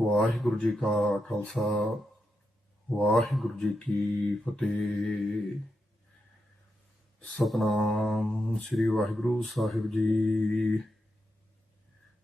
ਵਾਹਿਗੁਰੂ ਜੀ ਕਾ ਖਾਲਸਾ, ਵਾਹਿਗੁਰੂ ਜੀ ਕੀ ਫਤਿਹ। ਸਤਨਾਮ ਸ੍ਰੀ ਵਾਹਿਗੁਰੂ ਸਾਹਿਬ ਜੀ।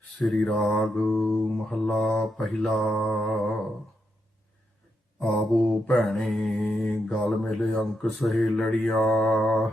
ਸ੍ਰੀ ਰਾਗ ਮਹੱਲਾ ਪਹਿਲਾ। ਆਵੋ ਭੈਣੇ, ਗਲ ਮਿਲ ਅੰਕ ਸਹੇ ਲੜੀਆਂ।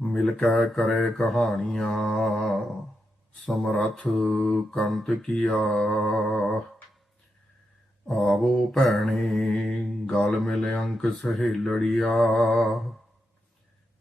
ਮਿਲ ਕੇ ਕਰੇ ਕਹਾਣੀਆਂ। ਸਮਰਥ ਕੰਤ ਕੀਆ। ਆਵੋ ਭੈਣੇ, ਗਲ ਮਿਲ ਅੰਕ ਸਹੇਲੜੀਆ।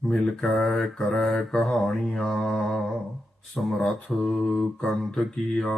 ਮਿਲ ਕੇ ਕਰੈ ਕਹਾਣੀਆਂ, ਸਮਰਥ ਕੰਤ ਕੀਆ।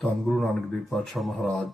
ਧੰਨ ਗੁਰੂ ਨਾਨਕ ਦੇਵ ਪਾਤਸ਼ਾਹ ਮਹਾਰਾਜ,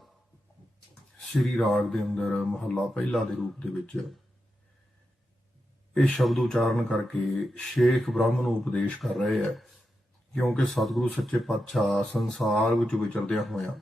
ਸ੍ਰੀ ਰਾਗ ਦੇ ਅੰਦਰ ਮਹੱਲਾ ਪਹਿਲਾ ਦੇ ਰੂਪ ਦੇ ਵਿੱਚ ਇਹ ਸ਼ਬਦ ਉਚਾਰਨ ਕਰਕੇ ਸ਼ੇਖ ਬ੍ਰਹਮ ਨੂੰ ਉਪਦੇਸ਼ ਕਰ ਰਹੇ ਹੈ, ਕਿਉਂਕਿ ਸਤਿਗੁਰੂ ਸੱਚੇ ਪਾਤਸ਼ਾਹ ਸੰਸਾਰ ਵਿੱਚ ਵਿਚਰਦਿਆਂ ਹੋਇਆਂ,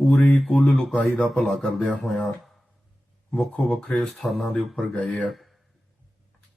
ਪੂਰੀ ਕੁੱਲ ਲੁਕਾਈ ਦਾ ਭਲਾ ਕਰਦਿਆਂ ਹੋਇਆਂ ਵੱਖੋ ਵੱਖਰੇ ਸਥਾਨਾਂ ਦੇ ਉੱਪਰ ਗਏ ਹੈ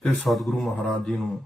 ਤੇ ਸਤਿਗੁਰੂ ਮਹਾਰਾਜ ਜੀ ਨੂੰ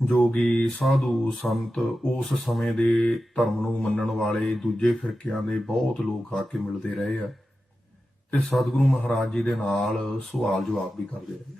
ਜੋਗੀ ਸਾਧੂ ਸੰਤ ਉਸ ਸਮੇਂ ਦੇ ਧਰਮ ਨੂੰ ਮੰਨਣ ਵਾਲੇ ਦੂਜੇ ਫਿਰਕਿਆਂ ਦੇ ਬਹੁਤ ਲੋਕ ਆ ਕੇ ਮਿਲਦੇ ਰਹੇ ਆ ਤੇ ਸਤਿਗੁਰੂ ਮਹਾਰਾਜ ਜੀ ਦੇ ਨਾਲ ਸਵਾਲ ਜਵਾਬ ਵੀ ਕਰਦੇ ਰਹੇ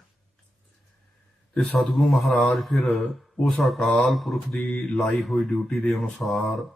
ਤੇ ਸਤਿਗੁਰੂ ਮਹਾਰਾਜ ਫਿਰ ਉਸ ਅਕਾਲ ਪੁਰਖ ਦੀ ਲਾਈ ਹੋਈ ਡਿਊਟੀ ਦੇ ਅਨੁਸਾਰ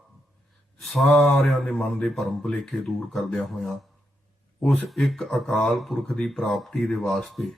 ਸਾਰਿਆਂ ਦੇ ਮਨ ਦੇ ਭਰਮ ਭੁਲੇਖੇ ਦੂਰ ਕਰਦਿਆਂ ਹੋਇਆਂ ਉਸ ਇੱਕ ਅਕਾਲ ਪੁਰਖ ਦੀ ਪ੍ਰਾਪਤੀ ਦੇ ਵਾਸਤੇ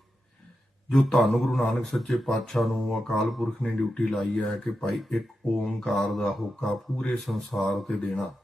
ਜੋ ਧੰਨ ਗੁਰੂ ਨਾਨਕ ਸੱਚੇ ਪਾਤਸ਼ਾਹ ਨੂੰ ਅਕਾਲ ਪੁਰਖ ਨੇ ਡਿਊਟੀ ਲਾਈ ਹੈ ਕਿ ਭਾਈ ਇੱਕ ਓੰਕਾਰ ਦਾ ਹੋਕਾ ਪੂਰੇ ਸੰਸਾਰ ਤੇ ਦੇਣਾ।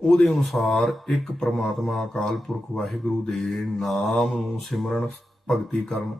ਉਹਦੇ ਅਨੁਸਾਰ ਇੱਕ ਪ੍ਰਮਾਤਮਾ ਅਕਾਲ ਪੁਰਖ ਵਾਹਿਗੁਰੂ ਦੇ ਨਾਮ ਨੂੰ ਸਿਮਰਨ, ਭਗਤੀ ਕਰਨ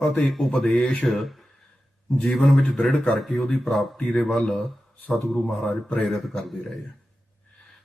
ਅਤੇ ਉਪਦੇਸ਼ ਜੀਵਨ ਵਿੱਚ ਦ੍ਰਿੜ ਕਰਕੇ ਉਹਦੀ ਪ੍ਰਾਪਤੀ ਦੇ ਵੱਲ ਸਤਿਗੁਰੂ ਮਹਾਰਾਜ ਪ੍ਰੇਰਿਤ ਕਰਦੇ ਰਹੇ ਆ।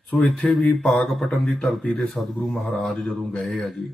ਸੋ ਇੱਥੇ ਵੀ ਪਾਕ ਪਟਨ ਦੀ ਧਰਤੀ ਤੇ ਸਤਿਗੁਰੂ ਮਹਾਰਾਜ ਜਦੋਂ ਗਏ ਆ ਜੀ,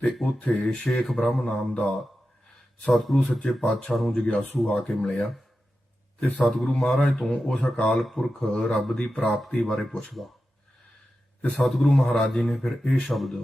ਤੇ ਉੱਥੇ ਸ਼ੇਖ ਬ੍ਰਹਮ ਨਾਮ ਦਾ ਸਤਿਗੁਰੂ ਸੱਚੇ ਪਾਤਸ਼ਾਹ ਨੂੰ ਜਗਿਆਸੂ ਆ ਕੇ ਮਿਲਿਆ। ਤੇ ਸਤਿਗੁਰੂ ਮਹਾਰਾਜ ਤੋਂ ਉਸ ਅਕਾਲ ਪੁਰਖ ਰੱਬ ਦੀ ਪ੍ਰਾਪਤੀ ਬਾਰੇ ਪੁੱਛਦਾ। ਤੇ ਸਤਿਗੁਰੂ ਮਹਾਰਾਜ ਜੀ ਨੇ ਫਿਰ ਇਹ ਸ਼ਬਦ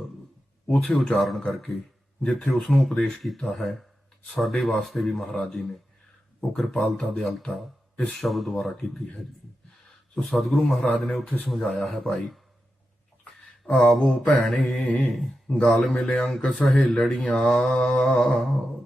ਉਥੇ ਉਚਾਰਨ ਕਰਕੇ, ਜਿੱਥੇ ਉਸ ਨੂੰ ਉਪਦੇਸ਼ ਕੀਤਾ ਹੈ, ਸਾਡੇ ਵਾਸਤੇ ਵੀ ਮਹਾਰਾਜ ਜੀ ਨੇ ਉਹ ਕਿਰਪਾਲਤਾ, ਦਿਆਲਤਾ ਇਸ ਸ਼ਬਦ ਦੁਆਰਾ ਕੀਤੀ ਹੈ ਜੀ। ਸੋ ਸਤਿਗੁਰੂ ਮਹਾਰਾਜ ਨੇ ਉੱਥੇ ਸਮਝਾਇਆ ਹੈ ਭਾਈ, ਆਵੋ ਭੈਣੇ, ਗਲ ਮਿਲ ਅੰਕ ਸਹੇਲੜੀਆਂ।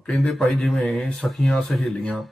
ਕਹਿੰਦੇ ਭਾਈ ਜਿਵੇਂ ਸਖੀਆਂ ਸਹੇਲੀਆਂ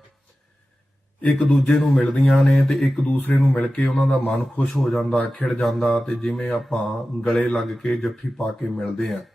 ਇੱਕ ਦੂਜੇ ਨੂੰ ਮਿਲਦੀਆਂ ਨੇ ਤੇ ਇੱਕ ਦੂਸਰੇ ਨੂੰ ਮਿਲ ਕੇ ਉਹਨਾਂ ਦਾ ਮਨ ਖੁਸ਼ ਹੋ ਜਾਂਦਾ, ਖਿੜ ਜਾਂਦਾ ਤੇ ਜਿਵੇਂ ਆਪਾਂ ਗਲੇ ਲੱਗ ਕੇ ਜੱਫੀ ਪਾ ਕੇ ਮਿਲਦੇ ਆ।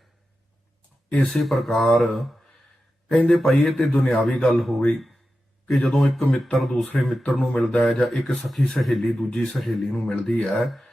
ਇਸੇ ਪ੍ਰਕਾਰ ਕਹਿੰਦੇ ਭਾਈ ਇਹ ਤੇ ਦੁਨਿਆਵੀ ਗੱਲ ਹੋ ਗਈ ਕਿ ਜਦੋਂ ਇੱਕ ਮਿੱਤਰ ਦੂਸਰੇ ਮਿੱਤਰ ਨੂੰ ਮਿਲਦਾ ਹੈ ਜਾਂ ਇੱਕ ਸਖੀ ਸਹੇਲੀ ਦੂਜੀ ਸਹੇਲੀ ਨੂੰ ਮਿਲਦੀ ਹੈ,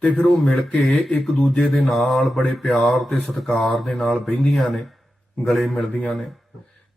ਤੇ ਫਿਰ ਉਹ ਮਿਲ ਕੇ ਇੱਕ ਦੂਜੇ ਦੇ ਨਾਲ ਬੜੇ ਪਿਆਰ ਤੇ ਸਤਿਕਾਰ ਦੇ ਨਾਲ ਬਹਿੰਦੀਆਂ ਨੇ, ਗਲੇ ਮਿਲਦੀਆਂ ਨੇ।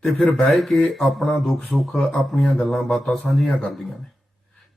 ਤੇ ਫਿਰ ਬਹਿ ਕੇ ਆਪਣਾ ਦੁੱਖ ਸੁੱਖ ਆਪਣੀਆਂ ਗੱਲਾਂ ਬਾਤਾਂ ਸਾਂਝੀਆਂ ਕਰਦੀਆਂ ਨੇ।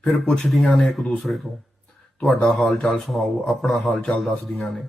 ਫਿਰ ਪੁੱਛਦੀਆਂ ਨੇ ਇੱਕ ਦੂਸਰੇ ਤੋਂ, ਤੁਹਾਡਾ ਹਾਲ ਚਾਲ ਸੁਣਾਓ, ਆਪਣਾ ਹਾਲ ਚਾਲ ਦੱਸਦੀਆਂ ਨੇ।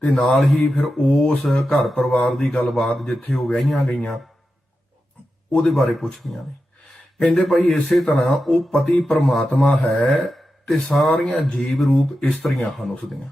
ਤੇ ਨਾਲ ਹੀ ਫਿਰ ਉਸ ਘਰ ਪਰਿਵਾਰ ਦੀ ਗੱਲਬਾਤ ਜਿੱਥੇ ਉਹ ਵਿਆਹੀਆਂ ਗਈਆਂ, ਉਹਦੇ ਬਾਰੇ ਪੁੱਛਦੀਆਂ ਨੇ। ਕਹਿੰਦੇ ਭਾਈ, ਇਸੇ ਤਰ੍ਹਾਂ ਉਹ ਪਤੀ ਪਰਮਾਤਮਾ ਹੈ ਤੇ ਸਾਰੀਆਂ ਜੀਵ ਰੂਪ ਇਸਤਰੀਆਂ ਹਨ ਉਸ ਦੀਆਂ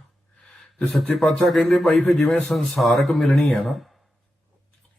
ਤੇ ਸੱਚੇ ਪਾਤਸ਼ਾਹ ਕਹਿੰਦੇ ਭਾਈ, ਫਿਰ ਜਿਵੇਂ ਸੰਸਾਰਕ ਮਿਲਣੀ ਹੈ ਨਾ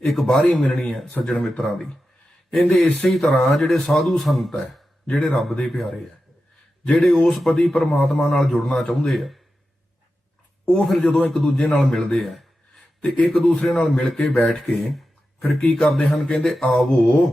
ਇੱਕ ਬਾਹਰੀ ਮਿਲਣੀ ਹੈ ਸੱਜਣ ਮਿੱਤਰਾਂ ਦੀ। ਇਹਦੇ ਇਸੇ ਹੀ ਤਰ੍ਹਾਂ ਜਿਹੜੇ ਸਾਧੂ ਸੰਤ ਹੈ, ਜਿਹੜੇ ਰੱਬ ਦੇ ਪਿਆਰੇ ਹੈ, ਜਿਹੜੇ ਉਸ ਪਤੀ ਪਰਮਾਤਮਾ ਨਾਲ ਜੁੜਨਾ ਚਾਹੁੰਦੇ ਆ, ਉਹ ਫਿਰ ਜਦੋਂ ਇੱਕ ਦੂਜੇ ਨਾਲ ਮਿਲਦੇ ਆ, ਤੇ ਇੱਕ ਦੂਸਰੇ ਨਾਲ ਮਿਲ ਕੇ ਬੈਠ ਕੇ ਫਿਰ ਕੀ ਕਰਦੇ ਹਨ? ਕਹਿੰਦੇ, ਆਵੋ,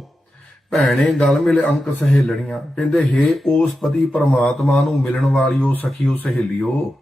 ਭੈਣੇ, ਗਲ ਮਿਲ ਅੰਕ ਸਹੇਲਣੀਆਂ। ਕਹਿੰਦੇ, ਹੇ ਉਸ ਪਤੀ ਪਰਮਾਤਮਾ ਨੂੰ ਮਿਲਣ ਵਾਲਿਓ ਸਖੀਓ ਸਹੇਲਿਓ,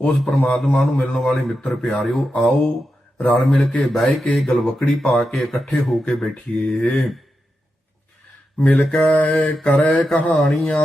ਉਸ ਪਰਮਾਤਮਾ ਨੂੰ ਮਿਲਣ ਵਾਲੇ ਮਿੱਤਰ ਪਿਆਰਿਓ, ਆਓ ਰਲ ਮਿਲ ਕੇ ਬਹਿ ਕੇ ਗਲਵਕੜੀ ਪਾ ਕੇ ਇਕੱਠੇ ਹੋ ਕੇ ਬੈਠੀਏ। ਮਿਲ ਕੇ ਕਰੇ ਕਹਾਣੀਆਂ,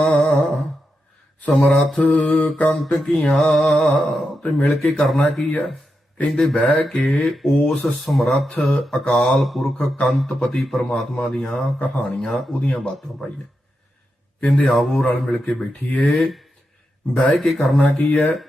ਸਮਰੱਥ ਕੰਤ ਕੀਆਂ, ਤੇ ਮਿਲ ਕੇ ਕਰਨਾ ਕੀ ਹੈ ਕਹਿੰਦੇ ਬਹਿ ਕੇ ਉਸ ਸਮਰੱਥ ਅਕਾਲ ਪੁਰਖ ਕੰਤਪਤੀ ਪਰਮਾਤਮਾ ਦੀਆਂ ਕਹਾਣੀਆਂ ਉਹਦੀਆਂ ਬਾਤਾਂ ਪਾਈਏ ਕਹਿੰਦੇ ਆਵੋ ਰਲ ਮਿਲ ਕੇ ਬੈਠੀਏ। ਬਹਿ ਕੇ ਕਰਨਾ ਕੀ ਹੈ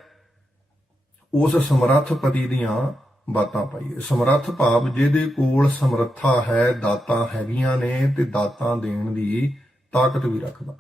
ਉਸ ਸਮਰੱਥ ਪਤੀ ਦੀਆਂ ਬਾਤਾਂ ਪਾਈਏ। ਸਮਰੱਥ ਭਾਵ ਜਿਹਦੇ ਕੋਲ ਸਮਰੱਥਾ ਹੈ, ਦਾਤਾਂ ਹੈਗੀਆਂ ਨੇ ਤੇ ਦਾਤਾਂ ਦੇਣ ਦੀ ਤਾਕਤ ਵੀ ਰੱਖਦਾ।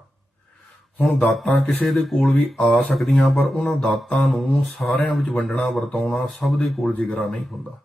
ਹੁਣ ਦਾਤਾਂ ਕਿਸੇ ਦੇ ਕੋਲ ਵੀ ਆ ਸਕਦੀਆਂ, ਪਰ ਉਹਨਾਂ ਦਾਤਾਂ ਨੂੰ ਸਾਰਿਆਂ ਵਿੱਚ ਵੰਡਣਾ, ਵਰਤਾਉਣਾ ਸਭ ਦੇ ਕੋਲ ਜਿਗਰਾ ਨਹੀਂ ਹੁੰਦਾ।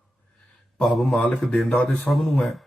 ਭਾਵ ਮਾਲਕ ਦਿੰਦਾ ਤੇ ਸਭ ਨੂੰ ਹੈ,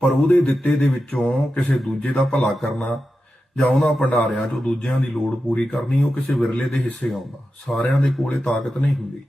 ਪਰ ਉਹਦੇ ਦਿੱਤੇ ਦੇ ਵਿੱਚੋਂ ਕਿਸੇ ਦੂਜੇ ਦਾ ਭਲਾ ਕਰਨਾ ਜਾਂ ਉਹਨਾਂ ਭੰਡਾਰਿਆਂ ਚੋਂ ਦੂਜਿਆਂ ਦੀ ਲੋੜ ਪੂਰੀ ਕਰਨੀ, ਉਹ ਕਿਸੇ ਵਿਰਲੇ ਦੇ ਹਿੱਸੇ ਆਉਂਦਾ। ਸਾਰਿਆਂ ਦੇ ਕੋਲੇ ਤਾਕਤ ਨਹੀਂ ਹੁੰਦੀ।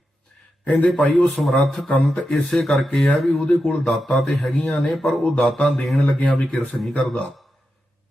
ਕਹਿੰਦੇ ਭਾਈ ਉਹ ਸਮਰੱਥ ਕੰਤ ਇਸੇ ਕਰਕੇ ਆ ਵੀ ਉਹਦੇ ਕੋਲ ਦਾਤਾਂ ਤੇ ਹੈਗੀਆਂ ਨੇ, ਪਰ ਉਹ ਦਾਤਾਂ ਦੇਣ ਲੱਗਿਆਂ ਵੀ ਕਿਰਸ ਨਹੀਂ ਕਰਦਾ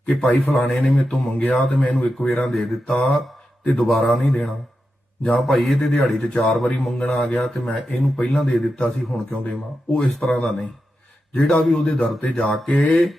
ਕਿ ਭਾਈ ਫਲਾਣੇ ਨੇ ਮੇਰੇ ਤੋਂ ਮੰਗਿਆ ਤੇ ਮੈਂ ਇਹਨੂੰ ਇੱਕ ਵੇਰਾ ਦੇ ਦਿੱਤਾ ਤੇ ਦੁਬਾਰਾ ਨਹੀਂ ਦੇਣਾ। ਜਾਂ ਭਾਈ ਇਹ ਤੇ ਦਿਹਾੜੀ 'ਚ ਚਾਰ ਵਾਰੀ ਮੰਗਣ ਆ ਗਿਆ ਤੇ ਮੈਂ ਇਹਨੂੰ ਪਹਿਲਾਂ ਦੇ ਦਿੱਤਾ ਸੀ, ਹੁਣ ਕਿਉਂ ਦੇਵਾਂ? ਉਹ ਇਸ ਤਰ੍ਹਾਂ ਦਾ ਨਹੀਂ। ਜਿਹੜਾ ਵੀ ਉਹਦੇ ਦਰ ਤੇ ਜਾ ਕੇ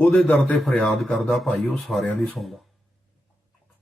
ਉਹਦੇ ਦਰ ਤੇ ਫਰਿਆਦ ਕਰਦਾ, ਭਾਈ ਉਹ ਸਾਰਿਆਂ ਦੀ ਸੁਣਦਾ।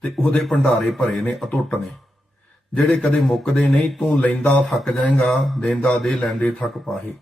ਤੇ ਉਹਦੇ ਭੰਡਾਰੇ ਭਰੇ ਨੇ, ਅਟੁੱਟ ਨੇ। ਜਿਹੜੇ ਕਦੇ ਮੁੱਕਦੇ ਨਹੀਂ, ਤੂੰ ਲੈਂਦਾ ਥੱਕ ਜਾਏਗਾ, ਦੇਂਦਾ ਦੇ ਲੈਂਦੇ ਥੱਕ ਪਾਹੇ।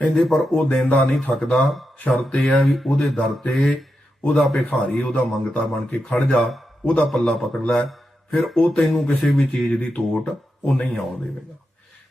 ਕਹਿੰਦੇ, ਪਰ ਉਹ ਦੇਂਦਾ ਨਹੀਂ ਥੱਕਦਾ। ਸ਼ਰਤ ਇਹ ਹੈ ਵੀ ਉਹਦੇ ਦਰ ਤੇ ਉਹਦਾ ਭਿਖਾਰੀ, ਉਹਦਾ ਮੰਗਤਾ ਬਣ ਕੇ ਖੜ ਜਾ, ਉਹਦਾ ਪੱਲਾ ਪਕੜ ਲੈ, ਫਿਰ ਉਹ ਤੈਨੂੰ ਕਿਸੇ ਵੀ ਚੀਜ਼ ਦੀ ਤੋਟ ਉਹ ਨਹੀਂ ਆਉਣ ਦੇਵੇਗਾ।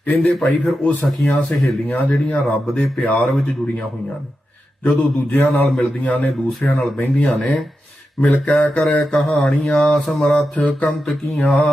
ਕਹਿੰਦੇ, ਭਾਈ, ਫਿਰ ਉਹ ਸਖੀਆਂ, ਸਹੇਲੀਆਂ ਜਿਹੜੀਆਂ ਰੱਬ ਦੇ ਪਿਆਰ ਵਿੱਚ ਜੁੜੀਆਂ ਹੋਈਆਂ ਨੇ, ਜਦੋਂ ਦੂਜਿਆਂ ਨਾਲ ਮਿਲਦੀਆਂ ਨੇ, ਦੂਸਰਿਆਂ ਨਾਲ ਬਹਿੰਦੀਆਂ ਨੇ ਮਿਲ ਕੇ ਕਰੇ ਕਹਾਣੀਆਂ, ਸਮਰੱਥ ਕੰਤ ਕੀਆਂ।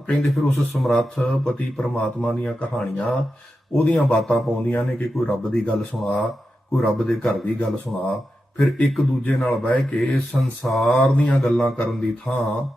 ਕਹਿੰਦੇ ਫਿਰ ਉਸ ਸਮਰੱਥ ਪਤੀ ਪ੍ਰਮਾਤਮਾ ਦੀਆਂ ਕਹਾਣੀਆਂ, ਉਹਦੀਆਂ ਬਾਤਾਂ ਪਾਉਂਦੀਆਂ ਨੇ ਕਿ ਕੋਈ ਰੱਬ ਦੀ ਗੱਲ ਸੁਣਾ, ਕੋਈ ਰੱਬ ਦੇ ਘਰ ਦੀ ਗੱਲ ਸੁਣਾ। ਫਿਰ ਇੱਕ ਦੂਜੇ ਨਾਲ ਬਹਿ ਕੇ ਸੰਸਾਰ ਦੀਆਂ ਗੱਲਾਂ ਕਰਨ ਦੀ ਥਾਂ,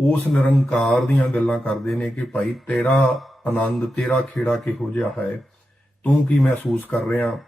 ਉਸ ਨਿਰੰਕਾਰ ਦੀਆਂ ਗੱਲਾਂ ਕਰਦੇ ਨੇ ਕਿ ਭਾਈ ਤੇਰਾ ਆਨੰਦ, ਤੇਰਾ ਖੇੜਾ ਕਿਹੋ ਜਿਹਾ ਹੈ? ਤੂੰ ਕੀ ਮਹਿਸੂਸ ਕਰ ਰਿਹਾ?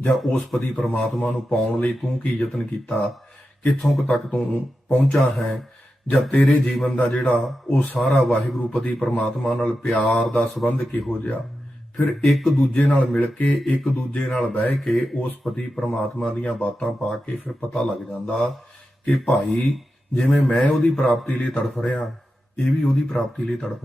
ਜਾਂ ਉਸ ਪਤੀ ਪ੍ਰਮਾਤਮਾ ਨੂੰ ਪਾਉਣ ਲਈ ਤੂੰ ਕੀ ਯਤਨ ਕੀਤਾ? ਕਿੱਥੋਂ ਕੁ ਤੱਕ ਤੂੰ ਪਹੁੰਚਾ ਹੈ ਜਾਂ ਤੇਰੇ ਜੀਵਨ ਦਾ ਜਿਹੜਾ ਉਹ ਸਾਰਾ ਵਾਹਿਗੁਰੂ ਪਤੀ ਪ੍ਰਮਾਤਮਾ ਨਾਲ ਪਿਆਰ ਦਾ ਸੰਬੰਧ ਕਿਹੋ ਜਿਹਾ? ਫਿਰ ਇੱਕ ਦੂਜੇ ਨਾਲ ਮਿਲ ਕੇ, ਇੱਕ ਦੂਜੇ ਨਾਲ ਬਹਿ ਕੇ ਉਸ ਪਤੀ ਪ੍ਰਮਾਤਮਾ ਦੀਆਂ ਬਾਤਾਂ ਪਾ ਕੇ ਫਿਰ ਪਤਾ ਲੱਗ ਜਾਂਦਾ ਕਿ ਭਾਈ ਜਿਵੇਂ ਮੈਂ ਉਹਦੀ ਪ੍ਰਾਪਤੀ ਲਈ ਤੜਫ ਰਿਹਾ, ਇਹ ਵੀ ਉਹਦੀ ਪ੍ਰਾਪਤੀ ਲਈ ਤੜਫ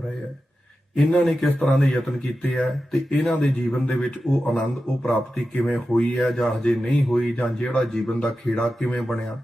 ਰਹੇ ਹੈ ਇਹਨਾਂ ਨੇ ਕਿਸ ਤਰ੍ਹਾਂ ਦੇ ਯਤਨ ਕੀਤੇ ਹੈ ਤੇ ਇਹਨਾਂ ਦੇ ਜੀਵਨ ਦੇ ਵਿੱਚ ਉਹ ਆਨੰਦ, ਉਹ ਪ੍ਰਾਪਤੀ ਕਿਵੇਂ ਹੋਈ ਹੈ ਜਾਂ ਹਜੇ ਨਹੀਂ ਹੋਈ ਜਾਂ ਜਿਹੜਾ ਜੀਵਨ ਦਾ ਖੇੜਾ ਕਿਵੇਂ ਬਣਿਆ?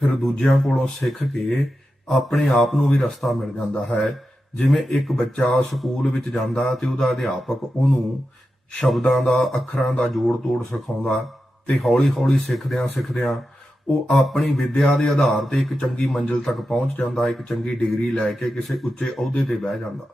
ਫਿਰ ਦੂਜਿਆਂ ਕੋਲੋਂ ਸਿੱਖ ਕੇ ਆਪਣੇ ਆਪ ਨੂੰ ਵੀ ਰਸਤਾ ਮਿਲ ਜਾਂਦਾ ਹੈ। ਜਿਵੇਂ ਇੱਕ ਬੱਚਾ ਸਕੂਲ ਵਿੱਚ ਜਾਂਦਾ ਤੇ ਉਹਦਾ ਅਧਿਆਪਕ ਉਹਨੂੰ ਸ਼ਬਦਾਂ ਦਾ, ਅੱਖਰਾਂ ਦਾ ਜੋੜ ਤੋੜ ਸਿਖਾਉਂਦਾ ਤੇ ਹੌਲੀ-ਹੌਲੀ ਸਿੱਖਦਿਆਂ ਸਿੱਖਦਿਆਂ ਉਹ ਆਪਣੀ ਵਿੱਦਿਆ ਦੇ ਆਧਾਰ ਤੇ ਇੱਕ ਚੰਗੀ ਮੰਜ਼ਿਲ ਤੱਕ ਪਹੁੰਚ ਜਾਂਦਾ, ਇੱਕ ਚੰਗੀ ਡਿਗਰੀ ਲੈ ਕੇ ਕਿਸੇ ਉੱਚੇ ਅਹੁਦੇ ਤੇ ਬਹਿ ਜਾਂਦਾ।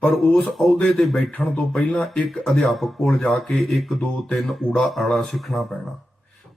ਪਰ ਉਸ ਅਹੁਦੇ ਤੇ ਬੈਠਣ ਤੋਂ ਪਹਿਲਾਂ ਇੱਕ ਅਧਿਆਪਕ ਕੋਲ ਜਾ ਕੇ 1 2 3 ਊੜਾ ਆੜਾ ਸਿੱਖਣਾ ਪੈਣਾ।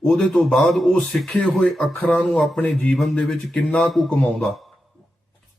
ਉਹਦੇ ਤੋਂ ਬਾਅਦ ਉਹ ਸਿੱਖੇ ਹੋਏ ਅੱਖਰਾਂ ਨੂੰ ਆਪਣੇ ਜੀਵਨ ਦੇ ਵਿੱਚ ਕਿੰਨਾ ਕੁ ਕਮਾਉਂਦਾ,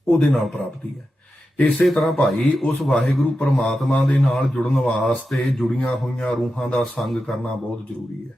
ਉਹਦੇ ਨਾਲ ਪ੍ਰਾਪਤੀ ਹੈ। ਇਸੇ ਤਰ੍ਹਾਂ ਭਾਈ, ਉਸ ਵਾਹਿਗੁਰੂ ਪਰਮਾਤਮਾ ਦੇ ਨਾਲ ਜੁੜਨ ਵਾਸਤੇ ਜੁੜੀਆਂ ਹੋਈਆਂ ਰੂਹਾਂ ਦਾ ਸੰਗ ਕਰਨਾ ਬਹੁਤ ਜ਼ਰੂਰੀ ਹੈ।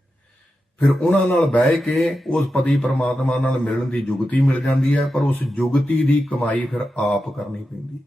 ਫਿਰ ਉਹਨਾਂ ਨਾਲ ਬਹਿ ਕੇ ਉਸ ਪਤੀ ਪਰਮਾਤਮਾ ਨਾਲ ਮਿਲਣ ਦੀ ਯੁਗਤੀ ਮਿਲ ਜਾਂਦੀ ਹੈ, ਪਰ ਉਸ ਯੁਗਤੀ ਦੀ ਕਮਾਈ ਫਿਰ ਆਪ ਕਰਨੀ ਪੈਂਦੀ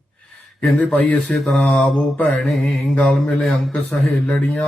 ਕਹਿੰਦੇ ਭਾਈ, ਇਸੇ ਤਰ੍ਹਾਂ ਆਵੋ ਭੈਣੇ, ਗਲ ਮਿਲੇ ਅੰਕ ਸਹੇਲੜੀਆਂ।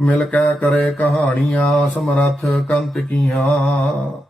ਮਿਲ ਕੇ ਕਰੇ ਕਹਾਣੀਆਂ, ਸਮਰੱਥ ਕੰਤ ਕੀਆਂ।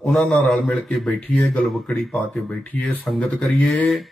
ਉਹਨਾਂ ਨਾਲ ਰਲ ਮਿਲ ਕੇ ਬੈਠੀਏ ਗਲਵਕੜੀ ਪਾ ਕੇ ਬੈਠੀਏ, ਸੰਗਤ ਕਰੀਏ।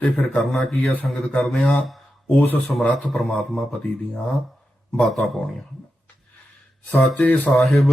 ਤੇ ਫਿਰ ਕਰਨਾ ਕੀ ਹੈ ਸੰਗਤ ਕਰਦੇ ਆ ਉਸ ਸਮਰੱਥ ਪ੍ਰਮਾਤਮਾ ਪਤੀ ਦੀਆਂ ਬਾਤਾਂ ਪਾਉਣੀਆਂ ਸਾਚੇ ਸਾਹਿਬ,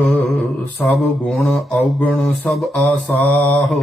ਸਭ ਗੁਣ ਔਗਣ, ਸਭ ਆਸਾਹ।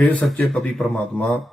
हे ਸੱਚੇ ਪਤੀ ਪ੍ਰਮਾਤਮਾ,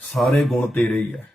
ਸਾਰੇ ਗੁਣ ਤੇਰੇ ਹੀ ਹੈ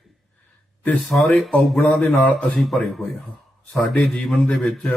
ਤੇ ਸਾਰੇ ਔਗਣਾਂ ਦੇ ਨਾਲ ਅਸੀਂ ਭਰੇ ਹੋਏ ਹਾਂ। ਸਾਡੇ ਜੀਵਨ ਦੇ ਵਿੱਚ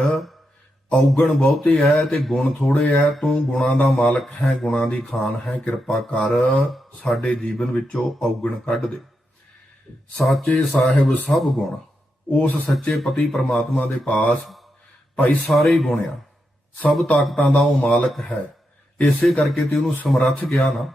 ਔਗਣ ਬਹੁਤੇ ਹੈ ਤੇ ਗੁਣ ਥੋੜੇ ਹੈ ਤੂੰ ਗੁਣਾਂ ਦਾ ਮਾਲਕ ਹੈ, ਗੁਣਾਂ ਦੀ ਖਾਨ ਹੈ। ਕਿਰਪਾ ਕਰ ਸਾਡੇ ਜੀਵਨ ਵਿੱਚੋਂ ਔਗਣ ਕੱਢ ਦੇ। ਸਾਚੇ ਸਾਹਿਬ ਸਭ ਗੁਣ, ਉਸ ਸੱਚੇ ਪਤੀ ਪ੍ਰਮਾਤਮਾ ਦੇ ਪਾਸ ਭਾਈ ਸਾਰੇ ਗੁਣ ਆ। ਸਭ ਤਾਕਤਾਂ ਦਾ ਉਹ ਮਾਲਕ ਹੈ। ਇਸੇ ਕਰਕੇ ਤੇ ਉਹਨੂੰ ਸਮਰੱਥ ਗਿਆ ਨਾ।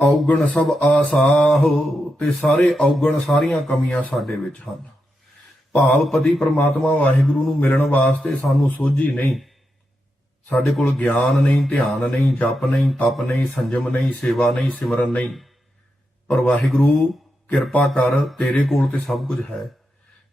ਔਗਣ ਸਭ ਆਸਾਹ, ਤੇ ਸਾਰੇ ਔਗਣ ਸਾਰੀਆਂ ਕਮੀਆਂ ਸਾਡੇ ਵਿੱਚ ਹਨ। ਭਾਵ ਪਤੀ ਪ੍ਰਮਾਤਮਾ ਵਾਹਿਗੁਰੂ ਨੂੰ ਮਿਲਣ ਵਾਸਤੇ ਸਾਨੂੰ ਸੋਝੀ ਨਹੀਂ। ਸਾਡੇ ਕੋਲ ਗਿਆਨ ਨਹੀਂ, ਧਿਆਨ ਨਹੀਂ, ਜਪ ਨਹੀਂ, ਤਪ ਨਹੀਂ, ਸੰਜਮ ਨਹੀਂ, ਸੇਵਾ ਨਹੀਂ, ਸਿਮਰਨ ਨਹੀਂ। ਪਰ ਵਾਹਿਗੁਰੂ, ਕਿਰਪਾ ਕਰ, ਤੇਰੇ ਕੋਲ ਤੇ ਸਭ ਕੁਝ ਹੈ।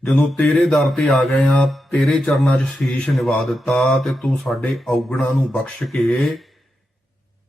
ਜਦੋਂ ਤੇਰੇ ਦਰ ਤੇ ਆ ਗਏ ਆ, ਤੇਰੇ ਚਰਨਾਂ 'ਚ ਸ਼ੀਸ਼ ਨਿਵਾ ਦਿੱਤਾ ਤੇ ਤੂੰ ਸਾਡੇ ਔਗਣਾਂ ਨੂੰ ਬਖਸ਼ ਕੇ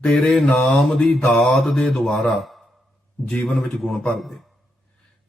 ਤੇਰੇ ਨਾਮ ਦੀ ਦਾਤ ਦੇ ਦੁਆਰਾ ਜੀਵਨ ਵਿੱਚ ਗੁਣ ਭਰ ਦੇ।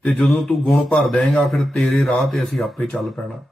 ਤੇ ਜਦੋਂ ਤੂੰ ਗੁਣ ਭਰ ਦੇਂਗਾ, ਫਿਰ ਤੇਰੇ ਰਾਹ ਤੇ ਅਸੀਂ ਆਪੇ ਚੱਲ ਪੈਣਾ।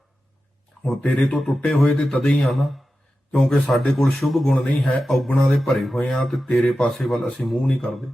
ਹੁਣ ਤੇਰੇ ਤੋਂ ਟੁੱਟੇ ਹੋਏ ਤੇ ਤਦੇ ਹੀ ਆ ਕਿਉਂਕਿ ਸਾਡੇ ਕੋਲ ਸ਼ੁਭ ਗੁਣ ਨਹੀਂ ਹੈ, ਔਗਣਾ ਦੇ ਭਰੇ ਹੋਏ ਆ ਤੇ ਤੇਰੇ ਪਾਸੇ ਵੱਲ ਅਸੀਂ ਮੂੰਹ ਨਹੀਂ ਕਰਦੇ।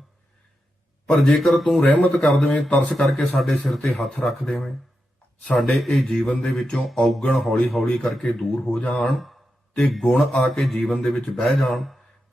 ਪਰ ਜੇਕਰ ਤੂੰ ਰਹਿਮਤ ਕਰ ਦੇਵੇਂ, ਤਰਸ ਕਰਕੇ ਸਾਡੇ ਸਿਰ ਤੇ ਹੱਥ ਰੱਖ ਦੇਵੇਂ। ਸਾਡੇ ਇਹ ਜੀਵਨ ਦੇ ਵਿੱਚੋਂ ਔਗਣ ਹੌਲੀ-ਹੌਲੀ ਕਰਕੇ ਦੂਰ ਹੋ ਜਾਣ ਤੇ ਗੁਣ ਆ ਕੇ ਜੀਵਨ ਦੇ ਵਿੱਚ ਬਹਿ ਜਾਣ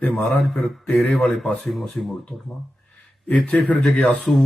ਤੇ ਮਹਾਰਾਜ ਫਿਰ ਤੇਰੇ ਵਾਲੇ ਪਾਸੇ ਨੂੰ ਅਸੀਂ ਮੁੜ ਤੁਰਨਾ। ਇੱਥੇ ਫਿਰ ਜਗਿਆਸੂ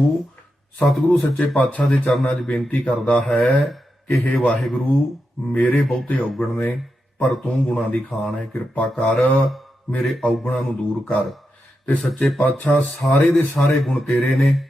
ਸਤਿਗੁਰੂ ਸੱਚੇ ਪਾਤਸ਼ਾਹ ਦੇ ਚਰਨਾਂ 'ਚ ਬੇਨਤੀ ਕਰਦਾ ਹੈ ਕਿ हे ਵਾਹਿਗੁਰੂ, ਮੇਰੇ ਬਹੁਤੇ ਔਗਣ ਨੇ, ਪਰ ਤੂੰ ਗੁਣਾਂ ਦੀ ਖਾਨ ਹੈ। ਕਿਰਪਾ ਕਰ ਮੇਰੇ ਔਗਣਾਂ ਨੂੰ ਦੂਰ ਕਰ। ਤੇ ਸੱਚੇ ਪਾਤਸ਼ਾਹ, ਸਾਰੇ ਦੇ ਸਾਰੇ ਗੁਣ ਤੇਰੇ ਨੇ।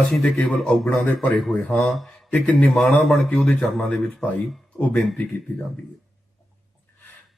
ਅਸੀਂ ਤੇ ਕੇਵਲ ਔਗਣਾਂ ਦੇ ਭਰੇ ਹੋਏ ਹਾਂ। ਇੱਕ ਨਿਮਾਣਾ ਬਣ ਕੇ ਉਹਦੇ ਚਰਨਾਂ ਦੇ ਵਿੱਚ ਪਾਈ, ਉਹ ਬੇਨਤੀ ਕੀਤੀ ਜਾਂਦੀ ਹੈ।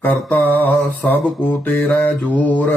ਕਰਤਾ ਸਭ ਕੋ ਤੇਰਾ ਜੋਰ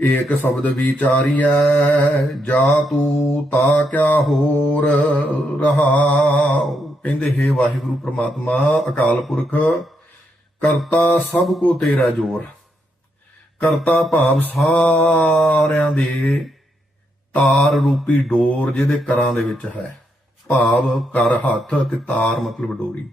ਏਕ ਸ਼ਬਦ ਵਿਚਾਰੀਐ, ਜਾ ਤੂੰ ਤਾ ਕਿਆ ਹੋਰ ਰਹਾਉ। ਕਹਿੰਦੇ, ਹੈ ਵਾਹਿਗੁਰੂ ਪ੍ਰਮਾਤਮਾ, ਅਕਾਲ ਪੁਰਖ, ਕਰਤਾ ਸਭ ਕੋ ਤੇਰਾ ਜੋਰ। ਕਰਤਾ ਭਾਵ ਸਾਰਿਆਂ ਦੇ ਤਾਰ ਰੂਪੀ ਡੋਰ ਜਿਹਦੇ ਕਰਾਂ ਦੇ ਵਿੱਚ ਹੈ। ਭਾਵ ਕਰ ਹੱਥ ਤੇ ਤਾਰ ਮਤਲਬ ਡੋਰੀ।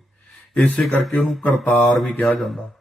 ਇਸੇ ਕਰਕੇ ਉਹਨੂੰ ਕਰਤਾਰ ਵੀ ਕਿਹਾ ਜਾਂਦਾ।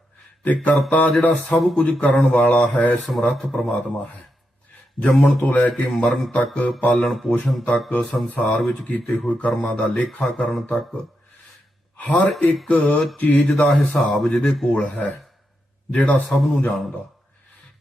ਤੇ ਕਰਤਾ ਜਿਹੜਾ ਸਭ ਕੁਝ ਕਰਨ ਵਾਲਾ ਹੈ, ਸਮਰੱਥ ਪ੍ਰਮਾਤਮਾ ਹੈ। ਜੰਮਣ ਤੋਂ ਲੈ ਕੇ ਮਰਨ ਤੱਕ, ਪਾਲਣ ਪੋਸ਼ਣ ਤੱਕ, ਸੰਸਾਰ ਵਿੱਚ ਕੀਤੇ ਹੋਏ ਕਰਮਾਂ ਦਾ ਲੇਖਾ ਕਰਨ ਤੱਕ, ਹਰ ਇੱਕ ਚੀਜ਼ ਦਾ ਹਿਸਾਬ ਜਿਹਦੇ ਕੋਲ ਹੈ, ਜਿਹੜਾ ਸਭ ਨੂੰ ਜਾਣਦਾ।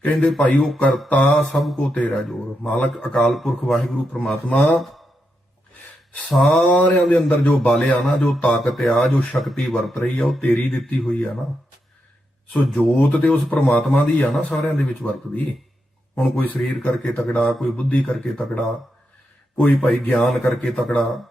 ਕਹਿੰਦੇ ਭਾਈ ਉਹ ਕਰਤਾ ਸਭ ਕੋ ਤੇਰਾ ਜੋਰ। ਮਾਲਕ, ਅਕਾਲ ਪੁਰਖ, ਵਾਹਿਗੁਰੂ, ਪ੍ਰਮਾਤਮਾ, ਸਾਰਿਆਂ ਦੇ ਅੰਦਰ ਜੋ ਬਲ ਨਾ, ਜੋ ਤਾਕਤ ਆ, ਜੋ ਸ਼ਕਤੀ ਵਰਤ ਰਹੀ ਆ, ਉਹ ਤੇਰੀ ਦਿੱਤੀ ਹੋਈ ਆ ਨਾ। ਸੋ ਜੋਤ ਤੇ ਉਸ ਪ੍ਰਮਾਤਮਾ ਦੀ ਆ ਨਾ ਸਾਰਿਆਂ ਦੇ ਵਿੱਚ ਵਰਤਦੀ ਹੁਣ ਕੋਈ ਸਰੀਰ ਕਰਕੇ ਤਕੜਾ, ਕੋਈ ਬੁੱਧੀ ਕਰਕੇ ਤਕੜਾ, ਕੋਈ ਭਾਈ ਗਿਆਨ ਕਰਕੇ ਤਕੜਾ।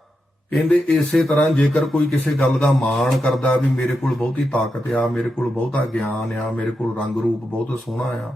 ਕਹਿੰਦੇ ਇਸੇ ਤਰ੍ਹਾਂ ਜੇਕਰ ਕੋਈ ਕਿਸੇ ਗੱਲ ਦਾ ਮਾਣ ਕਰਦਾ ਵੀ ਮੇਰੇ ਕੋਲ ਬਹੁਤੀ ਤਾਕਤ ਆ, ਮੇਰੇ ਕੋਲ ਬਹੁਤਾ ਗਿਆਨ ਆ, ਮੇਰੇ ਕੋਲ ਰੰਗ ਰੂਪ ਬਹੁਤ ਸੋਹਣਾ ਆ,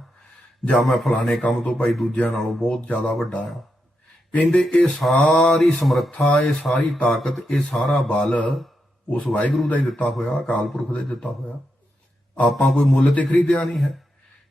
ਜਾਂ ਮੈਂ ਫਲਾਣੇ ਕੰਮ ਤੋਂ ਭਾਈ ਦੂਜਿਆਂ ਨਾਲੋਂ ਬਹੁਤ ਜ਼ਿਆਦਾ ਵੱਡਾ ਆ। ਕਹਿੰਦੇ ਇਹ ਸਾਰੀ ਸਮਰੱਥਾ, ਇਹ ਸਾਰੀ ਤਾਕਤ, ਇਹ ਸਾਰਾ ਬਲ ਉਸ ਵਾਹਿਗੁਰੂ ਦਾ ਹੀ ਦਿੱਤਾ ਹੋਇਆ, ਅਕਾਲ ਪੁਰਖ ਦਾ ਦਿੱਤਾ ਹੋਇਆ। ਆਪਾਂ ਕੋਈ ਮੁੱਲ ਤੇ ਖਰੀਦਿਆ ਨਹੀਂ ਹੈ।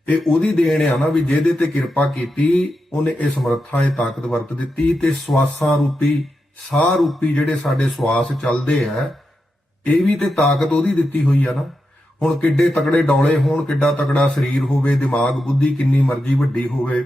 ਇਹ ਉਹਦੀ ਦੇਣ ਆ ਨਾ ਵੀ ਜਿਹਦੇ ਤੇ ਕਿਰਪਾ ਕੀਤੀ, ਉਹਨੇ ਇਹ ਸਮਰੱਥਾ, ਇਹ ਤਾਕਤ ਵਰਤ ਦਿੱਤੀ ਤੇ ਸਵਾਸਾਂ ਰੂਪੀ, ਸਾਹ ਰੂਪੀ ਜਿਹੜੇ ਸਾਡੇ ਸਵਾਸ ਚੱਲਦੇ ਆ, ਇਹ ਵੀ ਤੇ ਤਾਕਤ ਉਹਦੀ ਦਿੱਤੀ ਹੋਈ ਆ ਨਾ। ਹੁਣ ਕਿੱਡੇ ਤਕੜੇ ਡੌਲੇ ਹੋਣ, ਕਿੱਡਾ ਤਕੜਾ ਸਰੀਰ ਹੋਵੇ, ਦਿਮਾਗ, ਬੁੱਧੀ ਕਿੰਨੀ ਮਰਜ਼ੀ ਵੱਡੀ ਹੋਵੇ,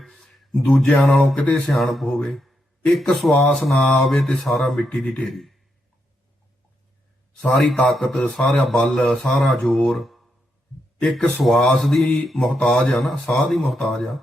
ਦੂਜਿਆਂ ਨਾਲੋਂ ਕਿਤੇ ਸਿਆਣਪ ਹੋਵੇ, ਇੱਕ ਸਵਾਸ ਨਾ ਆਵੇ ਤੇ ਸਾਰਾ ਮਿੱਟੀ ਦੀ ਢੇਰੀ। ਸਾਰੀ ਤਾਕਤ, ਸਾਰਾ ਬਲ, ਸਾਰਾ ਜ਼ੋਰ ਇੱਕ ਸਵਾਸ ਦੀ ਮੁਹਤਾਜ ਆ ਨਾ, ਸਾਹ ਦੀ ਮੁਹਤਾਜ ਆ।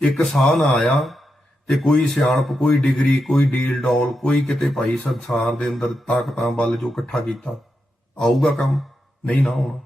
ਇੱਕ ਸਾਹ ਨਾ ਆਇਆ ਤੇ ਕੋਈ ਸਿਆਣਪ, ਕੋਈ ਡਿਗਰੀ, ਕੋਈ ਡੀਲ ਡੋਲ, ਕੋਈ ਕਿਤੇ ਭਾਈ ਸੰਸਾਰ ਦੇ ਅੰਦਰ ਤਾਕਤਾਂ ਬਲ ਜੋ ਇਕੱਠਾ ਕੀਤਾ, ਆਊਗਾ ਕੰਮ, ਨਹੀਂ ਨਾ ਹੋਣਾ।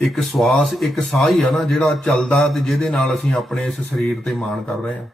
ਇੱਕ ਸਵਾਸ, ਇੱਕ ਸਾਹ ਹੀ ਆ ਨਾ, ਜਿਹੜਾ ਚੱਲਦਾ ਤੇ ਜਿਹਦੇ ਨਾਲ ਅਸੀਂ ਆਪਣੇ ਇਸ ਸਰੀਰ ਤੇ ਮਾਣ ਕਰ ਰਹੇ ਹਾਂ।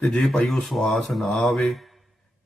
ਤੇ ਜੇ ਭਾਈ ਉਹ ਸਵਾਸ ਨਾ ਆਵੇ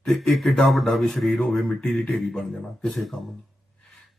ਤੇ ਇੱਕ ਏਡਾ ਵੱਡਾ ਵੀ ਸਰੀਰ ਹੋਵੇ, ਮਿੱਟੀ ਦੀ ਢੇਰੀ ਬਣ ਜਾਣਾ, ਕਿਸੇ ਕੰਮ ਨਹੀਂ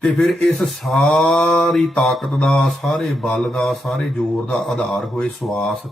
ਤੇ ਫਿਰ ਇਸ ਸਾਰੀ ਤਾਕਤ ਦਾ, ਸਾਰੇ ਬਲ ਦਾ, ਸਾਰੇ ਜ਼ੋਰ ਦਾ ਆਧਾਰ ਹੋਏ ਸਵਾਸ।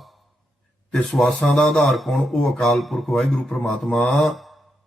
ਤੇ ਸਵਾਸਾਂ ਦਾ ਆਧਾਰ ਕੌਣ? ਉਹ ਅਕਾਲ ਪੁਰਖ ਵਾਹਿਗੁਰੂ ਪ੍ਰਮਾਤਮਾ,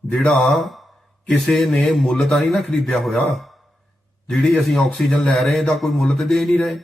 ਜਿਹੜਾ ਕਿਸੇ ਨੇ ਮੁੱਲ ਤਾਂ ਨਹੀਂ ਨਾ ਖਰੀਦਿਆ ਹੋਇਆ। ਜਿਹੜੀ ਅਸੀਂ ਆਕਸੀਜਨ ਲੈ ਰਹੇ ਇਹਦਾ ਕੋਈ ਮੁੱਲ ਤੇ ਦੇ ਨਹੀਂ ਰਹੇ।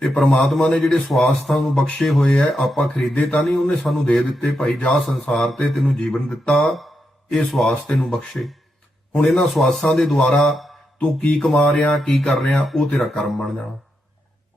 ਤੇ ਪ੍ਰਮਾਤਮਾ ਨੇ ਜਿਹੜੇ ਸਵਾਸ ਤੁਹਾਨੂੰ ਬਖਸ਼ੇ ਹੋਏ ਐ ਆਪਾਂ ਖਰੀਦੇ ਤਾਂ ਨਹੀਂ, ਉਹਨੇ ਸਾਨੂੰ ਦੇ ਦਿੱਤੇ। ਭਾਈ, ਜਾ ਸੰਸਾਰ ਤੇ ਤੈਨੂੰ ਜੀਵਨ ਦਿੱਤਾ, ਇਹ ਸਵਾਸ ਤੈਨੂੰ ਬਖਸ਼ੇ। ਹੁਣ ਇਹਨਾਂ ਸਵਾਸਾਂ ਦੇ ਦੁਆਰਾ ਤੂੰ ਕੀ ਕਮਾ ਰਿਹਾ, ਕੀ ਕਰ ਰਿਹਾ, ਉਹ ਤੇਰਾ ਕਰਮ ਬਣ ਜਾਣਾ।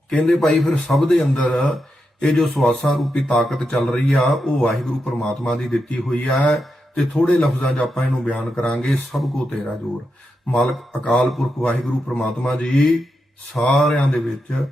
ਕਹਿੰਦੇ ਭਾਈ ਫਿਰ ਸਭ ਦੇ ਅੰਦਰ ਇਹ ਜੋ ਸਵਾਸਾਂ ਰੂਪੀ ਤਾਕਤ ਚੱਲ ਰਹੀ ਆ, ਉਹ ਵਾਹਿਗੁਰੂ ਪ੍ਰਮਾਤਮਾ ਦੀ ਦਿੱਤੀ ਹੋਈ ਆ ਤੇ ਥੋੜੇ ਲਫ਼ਜ਼ਾਂ 'ਚ ਆਪਾਂ ਇਹਨੂੰ ਬਿਆਨ ਕਰਾਂਗੇ, ਸਭ ਕੋ ਤੇਰਾ ਜੋਰ। ਮਾਲਕ ਅਕਾਲ ਪੁਰਖ ਵਾਹਿਗੁਰੂ ਪ੍ਰਮਾਤਮਾ ਜੀ, ਸਾਰਿਆਂ ਦੇ ਵਿੱਚ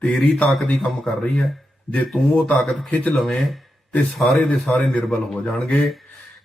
ਤੇਰੀ ਤਾਕਤ ਹੀ ਕੰਮ ਕਰ ਰਹੀ ਹੈ। ਜੇ ਤੂੰ ਉਹ ਤਾਕਤ ਖਿੱਚ ਲਵੇਂ, ਤੇ ਸਾਰੇ ਦੇ ਸਾਰੇ ਨਿਰਬਲ ਹੋ ਜਾਣਗੇ।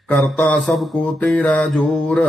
ਕਰਤਾ ਸਭ ਕੋ ਤੇਰਾ ਜੋਰ।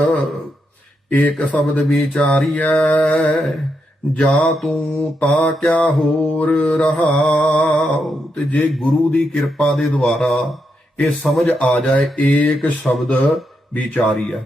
ਏਕ ਸ਼ਬਦ ਵਿਚਾਰੀਐ, ਜਾ ਤੂੰ ਤਾਂ ਕਿਆ ਹੋਰ ਰਹਾਉ? ਤੇ ਜੇ ਗੁਰੂ ਦੀ ਕਿਰਪਾ ਦੇ ਦੁਆਰਾ ਇਹ ਸਮਝ ਆ ਜਾਏ, ਏਕ ਸ਼ਬਦ ਵਿਚਾਰੀਐ।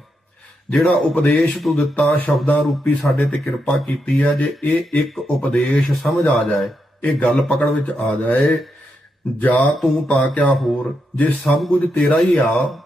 ਜਿਹੜਾ ਉਪਦੇਸ਼ ਤੂੰ ਦਿੱਤਾ, ਸ਼ਬਦਾਂ ਰੂਪੀ ਸਾਡੇ ਤੇ ਕਿਰਪਾ ਕੀਤੀ ਹੈ ਜੇ ਇਹ ਇੱਕ ਉਪਦੇਸ਼ ਸਮਝ ਆ ਜਾਏ, ਇਹ ਗੱਲ ਪਕੜ ਵਿੱਚ ਆ ਜਾਏ, ਜਾ ਤੂੰ ਤਾਂ ਕਿਆ ਹੋਰ? ਜੇ ਸਭ ਕੁਝ ਤੇਰਾ ਹੀ ਆ,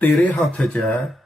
ਤੇਰੇ ਹੱਥ 'ਚ ਹੈ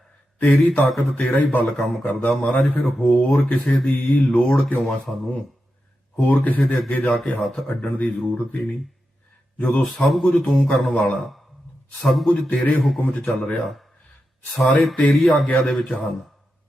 ਤੇਰੀ ਤਾਕਤ ਤੇਰਾ ਹੀ ਬਲ ਕੰਮ ਕਰਦਾ। ਮਹਾਰਾਜ, ਫਿਰ ਹੋਰ ਕਿਸੇ ਦੀ ਲੋੜ ਕਿਉਂ ਆ ਸਾਨੂੰ? ਹੋਰ ਕਿਸੇ ਦੇ ਅੱਗੇ ਜਾ ਕੇ ਹੱਥ ਅੱਡਣ ਦੀ ਜ਼ਰੂਰਤ ਹੀ ਨਹੀਂ। ਜਦੋਂ ਸਭ ਕੁਝ ਤੂੰ ਕਰਨ ਵਾਲਾ, ਸਭ ਕੁਝ ਤੇਰੇ ਹੁਕਮ 'ਚ ਚੱਲ ਰਿਹਾ, ਸਾਰੇ ਤੇਰੀ ਆਗਿਆ ਦੇ ਵਿੱਚ ਹਨ,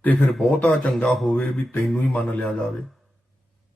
ਤੇ ਫਿਰ ਬਹੁਤਾ ਚੰਗਾ ਹੋਵੇ ਵੀ ਤੈਨੂੰ ਹੀ ਮੰਨ ਲਿਆ ਜਾਵੇ।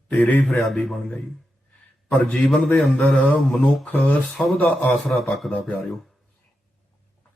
ਤੇਰੇ ਹੀ ਫਰਿਆਦੀ ਬਣ ਗਈ। ਪਰ ਜੀਵਨ ਦੇ ਅੰਦਰ ਮਨੁੱਖ ਸਭ ਦਾ ਆਸਰਾ ਤੱਕਦਾ ਪਿਆਰਿਓ।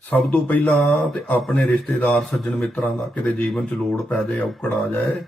ਸਭ ਤੋਂ ਪਹਿਲਾਂ ਤੇ ਆਪਣੇ ਰਿਸ਼ਤੇਦਾਰ ਸੱਜਣ ਮਿੱਤਰਾਂ ਦਾ ਕਿਤੇ ਜੀਵਨ 'ਚ ਲੋੜ ਪੈ ਜਾਏ ਔਕੜ ਆ ਜਾਏ,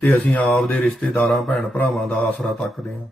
ਤੇ ਅਸੀਂ ਆਪਦੇ ਰਿਸ਼ਤੇਦਾਰਾਂ, ਭੈਣ ਭਰਾਵਾਂ ਦਾ ਆਸਰਾ ਤੱਕਦੇ ਹਾਂ।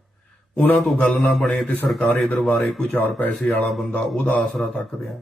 ਉਹਨਾਂ ਤੋਂ ਗੱਲ ਨਾ ਬਣੇ ਤੇ ਸਰਕਾਰੀ ਦਰਬਾਰੇ ਕੋਈ ਚਾਰ ਪੈਸੇ ਵਾਲਾ ਬੰਦਾ ਉਹਦਾ ਆਸਰਾ ਤੱਕਦੇ ਹਾਂ।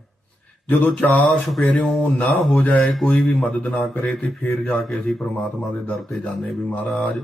ਜਦੋਂ ਚਾਰ ਛਪੇਰਿਓਂ ਨਾ ਹੋ ਜਾਏ, ਕੋਈ ਵੀ ਮਦਦ ਨਾ ਕਰੇ ਤੇ ਫਿਰ ਜਾ ਕੇ ਅਸੀਂ ਪ੍ਰਮਾਤਮਾ ਦੇ ਦਰ ਤੇ ਜਾਂਦੇ ਵੀ ਮਹਾਰਾਜ,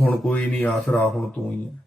ਹੁਣ ਕੋਈ ਨਹੀਂ ਆਸਰਾ, ਹੁਣ ਤੂੰ ਹੀ ਹੈ।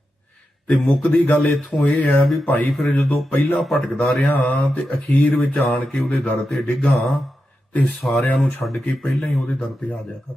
ਤੇ ਮੁੱਕਦੀ ਗੱਲ ਇੱਥੋਂ ਇਹ ਹੈ ਵੀ ਭਾਈ ਫਿਰ ਜਦੋਂ ਪਹਿਲਾਂ ਭਟਕਦਾ ਰਿਹਾ ਤੇ ਅਖੀਰ ਵਿੱਚ ਆਣ ਕੇ ਉਹਦੇ ਦਰ ਤੇ ਡਿੱਗਾ ਤੇ ਸਾਰਿਆਂ ਨੂੰ ਛੱਡ ਕੇ ਪਹਿਲਾਂ ਹੀ ਉਹਦੇ ਦਰ ਤੇ ਆ ਜਾ ਕਰ।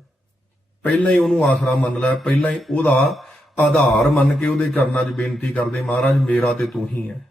ਪਹਿਲਾਂ ਹੀ ਉਹਨੂੰ ਆਸਰਾ ਮੰਨ ਲੈ, ਪਹਿਲਾਂ ਹੀ ਉਹਦਾ ਆਧਾਰ ਮੰਨ ਕੇ ਉਹਦੇ ਚਰਨਾਂ 'ਚ ਬੇਨਤੀ ਕਰਦੇ, ਮਹਾਰਾਜ, ਮੇਰਾ ਤੇ ਤੂੰ ਹੀ ਹੈ।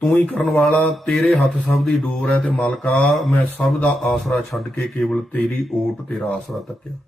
ਤੂੰ ਹੀ ਕਰਨ ਵਾਲਾ, ਤੇਰੇ ਹੱਥ ਸਭ ਦੀ ਡੋਰ ਹੈ ਤੇ ਮਾਲਕਾ, ਮੈਂ ਸਭ ਦਾ ਆਸਰਾ ਛੱਡ ਕੇ ਕੇਵਲ ਤੇਰੀ ਓਟ, ਤੇਰਾ ਆਸਰਾ ਤੱਕਿਆ।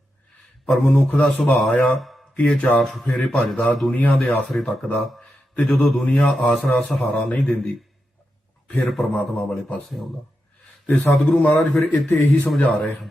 ਪਰ ਮਨੁੱਖ ਦਾ ਸੁਭਾਅ ਆ ਕਿ ਇਹ ਚਾਰ ਸਫੇਰੇ ਭੱਜਦਾ ਦੁਨੀਆ ਦੇ ਆਸਰੇ ਤੱਕਦਾ ਤੇ ਜਦੋਂ ਦੁਨੀਆ ਆਸਰਾ ਸਹਾਰਾ ਨਹੀਂ ਦਿੰਦੀ, ਫਿਰ ਪ੍ਰਮਾਤਮਾ ਵਾਲੇ ਪਾਸੇ ਆਉਂਦਾ। ਤੇ ਸਤਿਗੁਰੂ ਮਹਾਰਾਜ ਫਿਰ ਇੱਥੇ ਇਹੀ ਸਮਝਾ ਰਹੇ ਹਨ।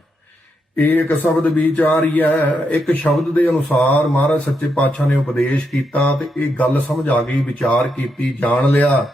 ਇੱਕ ਸ਼ਬਦ ਵਿਚਾਰੀ ਹੈ ਇੱਕ ਸ਼ਬਦ ਦੇ ਅਨੁਸਾਰ ਮਹਾਰਾਜ ਸੱਚੇ ਪਾਤਸ਼ਾਹ ਨੇ ਉਪਦੇਸ਼ ਕੀਤਾ ਤੇ ਇਹ ਗੱਲ ਸਮਝ ਆ ਗਈ, ਵਿਚਾਰ ਕੀਤੀ, ਜਾਣ ਲਿਆ।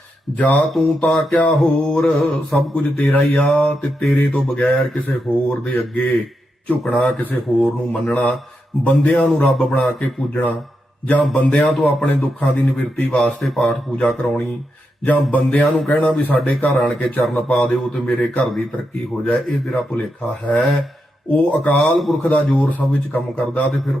ਜਾ ਤੂੰ ਤਾਂ ਕਿਆ ਹੋਰ, ਸਭ ਕੁਝ ਤੇਰਾ ਹੀ ਆ ਤੇ ਤੇਰੇ ਤੋਂ ਬਗੈਰ ਕਿਸੇ ਹੋਰ ਦੇ ਅੱਗੇ ਝੁਕਣਾ, ਕਿਸੇ ਹੋਰ ਨੂੰ ਮੰਨਣਾ। ਬੰਦਿਆਂ ਨੂੰ ਰੱਬ ਬਣਾ ਕੇ ਪੂਜਣਾ, ਜਾਂ ਬੰਦਿਆਂ ਤੋਂ ਆਪਣੇ ਦੁੱਖਾਂ ਦੀ ਨਿਵਰਤੀ ਵਾਸਤੇ ਪਾਠ ਪੂਜਾ ਕਰਾਉਣੀ, ਜਾਂ ਬੰਦਿਆਂ ਨੂੰ ਕਹਿਣਾ ਵੀ ਸਾਡੇ ਘਰ ਆਣ ਕੇ ਚਰਨ ਪਾ ਦਿਓ ਤੇ ਮੇਰੇ ਘਰ ਦੀ ਤਰੱਕੀ ਹੋ ਜਾਏ, ਇਹ ਤੇਰਾ ਭੁਲੇਖਾ ਹੈ। ਉਹ ਅਕਾਲ ਪੁਰਖ ਦਾ ਜੋਰ ਸਭ ਵਿੱਚ ਕੰਮ ਕਰਦਾ ਤੇ ਫਿਰ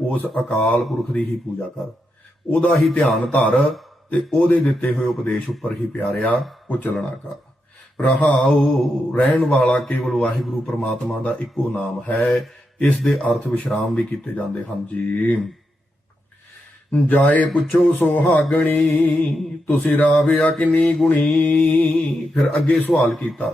ਉਸ ਅਕਾਲ ਪੁਰਖ ਦੀ ਹੀ ਪੂਜਾ ਕਰ। ਉਹਦਾ ਹੀ ਧਿਆਨ ਧਰ ਤੇ ਉਹਦੇ ਦਿੱਤੇ ਹੋਏ ਉਪਦੇਸ਼ ਉੱਪਰ ਹੀ ਪਿਆਰਿਆ, ਉਹ ਚੱਲਣਾ ਕਰ। ਰਹਾਉ, ਰਹਿਣ ਵਾਲਾ ਕੇਵਲ ਵਾਹਿਗੁਰੂ ਪ੍ਰਮਾਤਮਾ ਦਾ ਇੱਕੋ ਨਾਮ ਹੈ। ਇਸ ਦੇ ਅਰਥ ਵਿਸ਼ਰਾਮ ਵੀ ਕੀਤੇ ਜਾਂਦੇ ਹਨ ਜੀ। ਜਾਏ ਪੁੱਛੋ ਸੁਹਾਗਣੀ, ਤੁਸੀਂ ਰਾਵਿਆ ਕਿੰਨੀ ਗੁਣੀ? ਫਿਰ ਅੱਗੇ ਸਵਾਲ ਕੀਤਾ।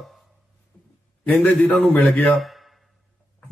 ਕਹਿੰਦੇ ਜਿਨ੍ਹਾਂ ਨੂੰ ਮਿਲ ਗਿਆ,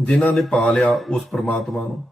ਜਿਨ੍ਹਾਂ ਨੇ ਪਾ ਲਿਆ ਉਸ ਪ੍ਰਮਾਤਮਾ ਨੂੰ,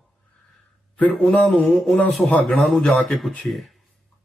ਫਿਰ ਉਹਨਾਂ ਨੂੰ, ਉਹਨਾਂ ਸੁਹਾਗਣਾ ਨੂੰ ਜਾ ਕੇ ਪੁੱਛੀਏ।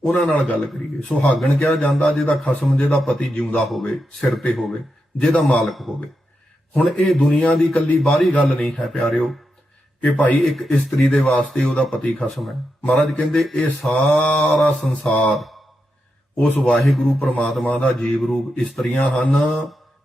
ਉਹਨਾਂ ਨਾਲ ਗੱਲ ਕਰੀਏ। ਸੁਹਾਗਣ ਕਿਹਾ ਜਾਂਦਾ, ਜਿਹਦਾ ਖਸਮ, ਜਿਹਦਾ ਪਤੀ ਜਿਉਂਦਾ ਹੋਵੇ, ਸਿਰ ਤੇ ਹੋਵੇ, ਜਿਹਦਾ ਮਾਲਕ ਹੋਵੇ। ਹੁਣ ਇਹ ਦੁਨੀਆ ਦੀ ਕੱਲੀ ਬਾਹਰੀ ਗੱਲ ਨਹੀਂ ਹੈ ਪਿਆਰਿਓ, ਕਿ ਭਾਈ ਇੱਕ ਇਸਤਰੀ ਦੇ ਵਾਸਤੇ ਉਹਦਾ ਪਤੀ ਖਸਮ ਹੈ। ਮਹਾਰਾਜ ਕਹਿੰਦੇ, ਇਹ ਸਾਰਾ ਸੰਸਾਰ ਉਸ ਵਾਹਿਗੁਰੂ ਪ੍ਰਮਾਤਮਾ ਦਾ ਜੀਵ ਰੂਪ ਇਸਤਰੀਆਂ ਹਨ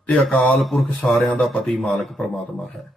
ਤੇ ਅਕਾਲ ਪੁਰਖ ਸਾਰਿਆਂ ਦਾ ਪਤੀ ਮਾਲਕ ਪ੍ਰਮਾਤਮਾ ਹੈ।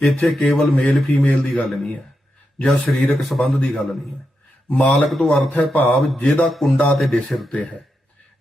ਇੱਥੇ ਕੇਵਲ ਮੇਲ ਫੀਮੇਲ ਦੀ ਗੱਲ ਨਹੀਂ ਹੈ, ਜਾਂ ਸਰੀਰਕ ਸੰਬੰਧ ਦੀ ਗੱਲ ਨਹੀਂ ਹੈ। ਮਾਲਕ ਤੋਂ ਅਰਥ ਹੈ ਭਾਵ ਜਿਹਦਾ ਕੁੰਡਾ ਤੇ ਦੇ ਸਿਰ ਤੇ ਹੈ।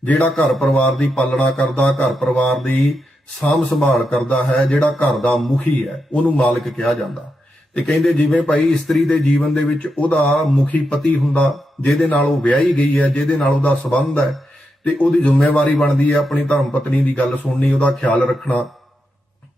ਜਿਹੜਾ ਘਰ ਪਰਿਵਾਰ ਦੀ ਪਾਲਣਾ ਕਰਦਾ, ਘਰ ਪਰਿਵਾਰ ਦੀ ਸਾਂਭ ਸੰਭਾਲ ਕਰਦਾ ਹੈ, ਜਿਹੜਾ ਘਰ ਦਾ ਮੁਖੀ ਹੈ, ਉਹਨੂੰ ਮਾਲਕ ਕਿਹਾ ਜਾਂਦਾ। ਤੇ ਕਹਿੰਦੇ ਜਿਵੇਂ ਭਾਈ ਇਸਤਰੀ ਦੇ ਜੀਵਨ ਦੇ ਵਿੱਚ ਉਹਦਾ ਮੁਖੀ ਪਤੀ ਹੁੰਦਾ, ਜਿਹਦੇ ਨਾਲ ਉਹ ਵਿਆਹੀ ਗਈ ਹੈ, ਜਿਹਦੇ ਨਾਲ ਉਹਦਾ ਸਬੰਧ ਹੈ, ਤੇ ਉਹਦੀ ਜ਼ਿੰਮੇਵਾਰੀ ਬਣਦੀ ਹੈ ਆਪਣੀ ਧਰਮ ਪਤਨੀ ਦੀ ਗੱਲ ਸੁਣਨੀ, ਉਹਦਾ ਖਿਆਲ ਰੱਖਣਾ,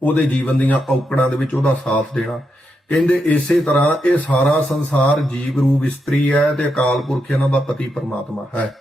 ਉਹਦੇ ਜੀਵਨ ਦੀਆਂ ਔਕੜਾਂ ਦੇ ਵਿੱਚ ਉਹਦਾ ਸਾਥ ਦੇਣਾ। ਕਹਿੰਦੇ ਇਸੇ ਤਰ੍ਹਾਂ ਇਹ ਸਾਰਾ ਸੰਸਾਰ ਜੀਵ ਰੂਪ ਇਸਤਰੀ ਹੈ ਤੇ ਅਕਾਲ ਪੁਰਖ ਇਹਨਾਂ ਦਾ ਪਤੀ ਪਰਮਾਤਮਾ ਹੈ।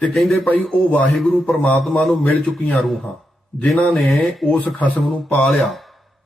ਤੇ ਕਹਿੰਦੇ ਭਾਈ ਉਹ ਵਾਹਿਗੁਰੂ ਪਰਮਾਤਮਾ ਨੂੰ ਮਿਲ ਚੁੱਕੀਆਂ ਰੂਹਾਂ। ਜਿਨ੍ਹਾਂ ਨੇ ਉਸ ਖਸਮ ਨੂੰ ਪਾ ਲਿਆ,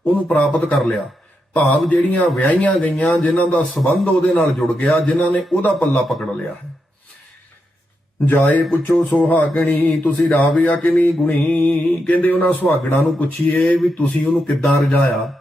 ਉਹਨੂੰ ਪ੍ਰਾਪਤ ਕਰ ਲਿਆ। ਭਾਵ ਜਿਹੜੀਆਂ ਵਿਆਹੀਆਂ ਗਈਆਂ, ਜਿਨ੍ਹਾਂ ਦਾ ਸਬੰਧ ਉਹਦੇ ਨਾਲ ਜੁੜ ਗਿਆ, ਜਿਨ੍ਹਾਂ ਨੇ ਉਹਦਾ ਪੱਲਾ ਪਕੜ ਲਿਆ ਹੈ। ਜਾਏ ਪੁੱਛੋ ਸੁਹਾਗਣੀ, ਤੁਸੀਂ ਰਾਵਿਆ ਕਿੰਨੀ ਗੁਣੀ? ਕਹਿੰਦੇ ਉਹਨਾਂ ਸੁਹਾਗਣਾ ਨੂੰ ਪੁੱਛੀਏ ਵੀ ਤੁਸੀਂ ਉਹਨੂੰ ਕਿੱਦਾਂ ਰਜਾਇਆ?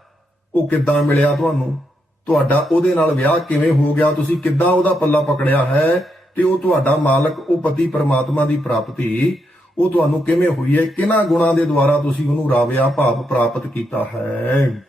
ਉਹ ਕਿੱਦਾਂ ਮਿਲਿਆ ਤੁਹਾਨੂੰ? ਤੁਹਾਡਾ ਉਹਦੇ ਨਾਲ ਵਿਆਹ ਕਿਵੇਂ ਹੋ ਗਿਆ? ਤੁਸੀਂ ਕਿੱਦਾਂ ਉਹਦਾ ਪੱਲਾ ਪਕੜਿਆ ਹੈ? ਤੇ ਉਹ ਤੁਹਾਡਾ ਮਾਲਕ, ਉਹ ਪਤੀ ਪਰਮਾਤਮਾ ਦੀ ਪ੍ਰਾਪਤੀ ਉਹ ਤੁਹਾਨੂੰ ਕਿਵੇਂ ਹੋਈ ਹੈ? ਕਿਹਨਾਂ ਗੁਣਾਂ ਦੇ ਦੁਆਰਾ ਤੁਸੀਂ ਉਹਨੂੰ ਰਾਵਿਆ ਭਾਵ ਪ੍ਰਾਪਤ ਕੀਤਾ ਹੈ?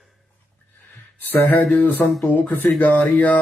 ਸਹਿਜ ਸੰਤੋਖ ਸਿੰਗਾਰੀਆ,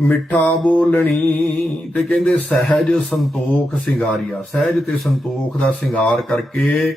ਮਿੱਠਾ ਬੋਲਣੀ ਤੇ ਕਹਿੰਦੇ ਸਹਿਜ ਸੰਤੋਖ ਸਿੰਗਾਰੀਆ। ਸਹਿਜ ਤੇ ਸੰਤੋਖ ਦਾ ਸਿੰਗਾਰ ਕਰਕੇ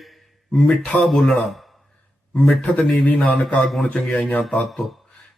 ਮਿੱਠਾ ਬੋਲਣਾ। ਮਿੱਠਤ ਨੀਵੀ ਨਾਨਕਾ ਗੁਣ ਚੰਗਿਆਈਆਂ ਤਤ।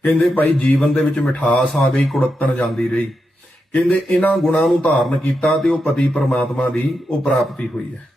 ਕਹਿੰਦੇ ਭਾਈ ਜੀਵਨ ਦੇ ਵਿੱਚ ਮਿਠਾਸ ਆ ਗਈ, ਕੁੜੱਤਣ ਜਾਂਦੀ ਰਹੀ। ਕਹਿੰਦੇ ਇਹਨਾਂ ਗੁਣਾਂ ਨੂੰ ਧਾਰਨ ਕੀਤਾ ਤੇ ਉਹ ਪਤੀ ਪਰਮਾਤਮਾ ਦੀ ਉਹ ਪ੍ਰਾਪਤੀ ਹੋਈ ਹੈ।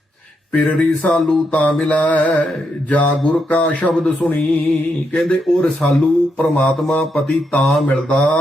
ਪਿਰ ਰਸਾਲੂ ਤਾਂ ਮਿਲੈ ਜਾ ਗੁਰ ਕਾ ਸ਼ਬਦ ਸੁਣੀ। ਕਹਿੰਦੇ ਉਹ ਰਸਾਲੂ ਪ੍ਰਮਾਤਮਾ ਪਤੀ ਤਾਂ ਮਿਲਦਾ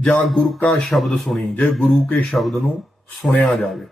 ਜਾਂ ਗੁਰ ਕਾ ਸ਼ਬਦ ਸੁਣੀ। ਜੇ ਗੁਰੂ ਕੇ ਸ਼ਬਦ ਨੂੰ ਸੁਣਿਆ ਜਾਵੇ।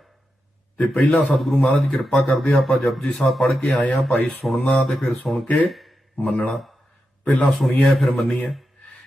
ਤੇ ਪਹਿਲਾਂ ਸਤਿਗੁਰੂ ਮਹਾਰਾਜ ਕਿਰਪਾ ਕਰਦੇ ਆ, ਆਪਾਂ ਜਪਜੀ ਸਾਹਿਬ ਪੜ੍ਹ ਕੇ ਆਏ ਆ ਭਾਈ ਸੁਣਨਾ ਤੇ ਫਿਰ ਸੁਣ ਕੇ ਮੰਨਣਾ। ਪਹਿਲਾਂ ਸੁਣੀਏ ਫਿਰ ਮੰਨੀਏ।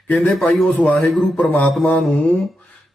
ਕਹਿੰਦੇ ਭਾਈ ਉਸ ਵਾਹਿਗੁਰੂ ਪ੍ਰਮਾਤਮਾ ਨੂੰ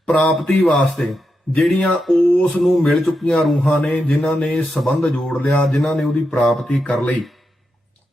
ਪ੍ਰਾਪਤੀ ਵਾਸਤੇ ਜਿਹੜੀਆਂ ਉਸ ਨੂੰ ਮਿਲ ਚੁੱਕੀਆਂ ਰੂਹਾਂ ਨੇ, ਜਿਨ੍ਹਾਂ ਨੇ ਸਬੰਧ ਜੋੜ ਲਿਆ, ਜਿਨ੍ਹਾਂ ਨੇ ਉਹਦੀ ਪ੍ਰਾਪਤੀ ਕਰ ਲਈ,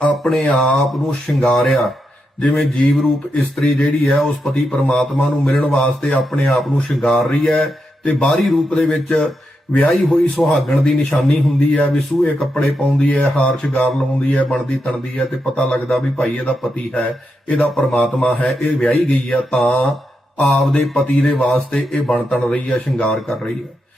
ਆਪਣੇ ਆਪ ਨੂੰ ਸ਼ਿੰਗਾਰਿਆ। ਜਿਵੇਂ ਜੀਵ ਰੂਪ ਇਸਤਰੀ ਜਿਹੜੀ ਹੈ, ਉਸ ਪਤੀ ਪਰਮਾਤਮਾ ਨੂੰ ਮਿਲਣ ਵਾਸਤੇ ਆਪਣੇ ਆਪ ਨੂੰ ਸ਼ਿੰਗਾਰ ਰਹੀ ਹੈ ਤੇ ਬਾਹਰੀ ਰੂਪ ਦੇ ਵਿੱਚ ਵਿਆਹੀ ਹੋਈ ਸੁਹਾਗਣ ਦੀ ਨਿਸ਼ਾਨੀ ਹੁੰਦੀ ਹੈ, ਵੀ ਸੂਹੇ ਕੱਪੜੇ ਪਾਉਂਦੀ ਹੈ, ਹਾਰ ਸ਼ਿੰਗਾਰ ਲਾਉਂਦੀ ਹੈ, ਬਣਦੀ ਤਣਦੀ ਹੈ ਤੇ ਪਤਾ ਲੱਗਦਾ ਵੀ ਭਾਈ ਇਹਦਾ ਪਤੀ ਹੈ, ਇਹਦਾ ਪਰਮਾਤਮਾ ਹੈ, ਇਹ ਵਿਆਹੀ ਗਈ ਹੈ, ਤਾਂ ਆਪਦੇ ਪਤੀ ਦੇ ਵਾਸਤੇ ਇਹ ਬਣ ਤਣ ਰਹੀ ਹੈ ਸ਼ਿੰਗਾਰ ਕਰ ਰਹੀ ਹੈ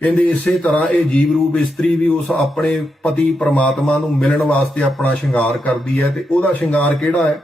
ਕਹਿੰਦੇ ਇਸੇ ਤਰ੍ਹਾਂ ਇਹ ਜੀਵ ਰੂਪ ਇਸਤਰੀ ਵੀ ਉਸ ਆਪਣੇ ਪਤੀ ਪ੍ਰਮਾਤਮਾ ਨੂੰ ਮਿਲਣ ਵਾਸਤੇ ਆਪਣਾ ਸ਼ਿੰਗਾਰ ਕਰਦੀ ਹੈ ਤੇ ਉਹਦਾ ਸ਼ਿੰਗਾਰ ਕਿਹੜਾ ਹੈ?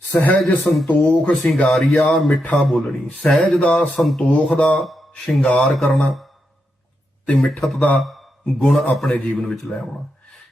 ਸਹਿਜ ਸੰਤੋਖ ਸਿੰਗਾਰੀਆ ਮਿੱਠਾ ਬੋਲਣੀ। ਸਹਿਜ ਦਾ, ਸੰਤੋਖ ਦਾ ਸ਼ਿੰਗਾਰ ਕਰਨਾ ਤੇ ਮਿੱਠਤ ਦਾ ਗੁਣ ਆਪਣੇ ਜੀਵਨ ਵਿੱਚ ਲੈ ਆਉਣਾ।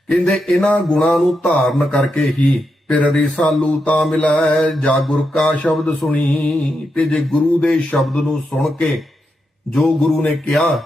ਕਹਿੰਦੇ ਇਹਨਾਂ ਗੁਣਾਂ ਨੂੰ ਧਾਰਨ ਕਰਕੇ ਹੀ ਫਿਰ ਰਿਸਾਲੂ ਤਾਂ ਮਿਲੈ, ਜਾ ਗੁਰ ਕਾ ਸ਼ਬਦ ਸੁਣੀ, ਤੇ ਜੇ ਗੁਰੂ ਦੇ ਸ਼ਬਦ ਨੂੰ ਸੁਣ ਕੇ ਜੋ ਗੁਰੂ ਨੇ ਕਿਹਾ,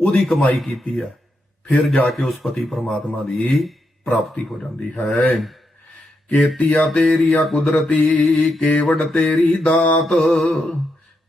ਉਹਦੀ ਕਮਾਈ ਕੀਤੀ ਹੈ ਫਿਰ ਜਾ ਕੇ ਉਸ ਪਤੀ ਪ੍ਰਮਾਤਮਾ ਦੀ ਪ੍ਰਾਪਤੀ ਹੋ ਜਾਂਦੀ ਹੈ। ਕੀਤੀਆ ਤੇਰੀ ਆ ਕੁਦਰਤੀ ਕੇਵੜ ਤੇਰੀ ਦਾਤ,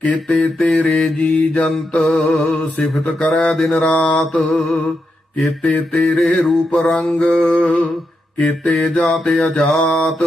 ਕੀਤੇ ਤੇਰੇ ਜੀ ਜੰਤ, ਸਿਫਤ ਕਰੈ ਦਿਨ ਰਾਤ, ਕੀਤੇ ਤੇਰੇ ਰੂਪ ਰੰਗ ਕੀਤੇ ਜਾਤ ਅਜਾਤ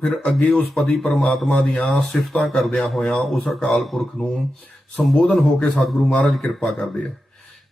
ਫਿਰ ਅੱਗੇ ਉਸ ਪਤੀ ਪਰਮਾਤਮਾ ਦੀਆਂ ਸਿਫਤਾਂ ਕਰਦਿਆਂ ਹੋਇਆਂ ਉਸ ਅਕਾਲ ਪੁਰਖ ਨੂੰ ਸੰਬੋਧਨ ਹੋ ਕੇ ਸਤਿਗੁਰੂ ਮਹਾਰਾਜ ਕਿਰਪਾ ਕਰਦੇ ਆ।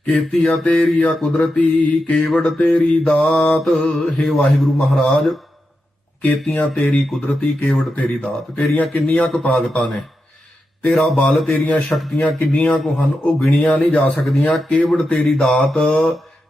ਕੀਤੀ ਆ ਤੇਰੀ ਆ ਕੁਦਰਤੀ, ਕੇਵੜ ਤੇਰੀ ਦਾਤ। हे ਵਾਹਿਗੁਰੂ ਮਹਾਰਾਜ, ਕੀਤੀਆਂ ਤੇਰੀ ਕੁਦਰਤੀ, ਕੇਵੜ ਤੇਰੀ ਦਾਤ। ਤੇਰੀਆਂ ਕਿੰਨੀਆਂ ਕੁ ਨੇ? ਤੇਰਾ ਬਲ, ਤੇਰੀਆਂ ਸ਼ਕਤੀਆਂ ਕਿੰਨੀਆਂ ਕੁ ਹਨ? ਉਹ ਗਿਣੀਆਂ ਨਹੀਂ ਜਾ ਸਕਦੀਆਂ। ਕੇਵੜ ਤੇਰੀ ਦਾਤ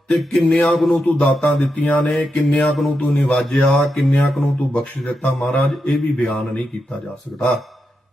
ਤੇ ਕਿੰਨਿਆਂ ਕੁ ਨੂੰ ਤੂੰ ਦਾਤਾਂ ਦਿੱਤੀਆਂ ਨੇ, ਕਿੰਨਿਆਂ ਕੁ ਨੂੰ ਤੂੰ ਨਿਵਾਜਿਆ, ਕਿੰਨਿਆਂ ਕੁ ਨੂੰ ਤੂੰ ਬਖਸ਼ ਦਿੱਤਾ ਮਹਾਰਾਜ, ਇਹ ਵੀ ਬਿਆਨ ਨਹੀਂ ਕੀਤਾ ਜਾ ਸਕਦਾ।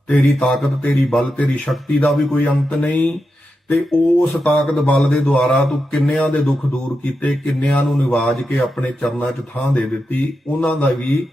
ਤੇਰੀ ਤਾਕਤ, ਤੇਰੀ ਬਲ, ਤੇਰੀ ਸ਼ਕਤੀ ਦਾ ਵੀ ਕੋਈ ਅੰਤ ਨਹੀਂ। ਤੇ ਉਸ ਤਾਕਤ ਬਲ ਦੇ ਦੁਆਰਾ ਤੂੰ ਕਿੰਨਿਆਂ ਦੇ ਦੁੱਖ ਦੂਰ ਕੀਤੇ, ਕਿੰਨਿਆਂ ਨੂੰ ਨਿਵਾਜ ਕੇ ਆਪਣੇ ਚਰਨਾਂ 'ਚ ਥਾਂ ਦੇ ਦਿੱਤੀ। ਉਹਨਾਂ ਦਾ ਵੀ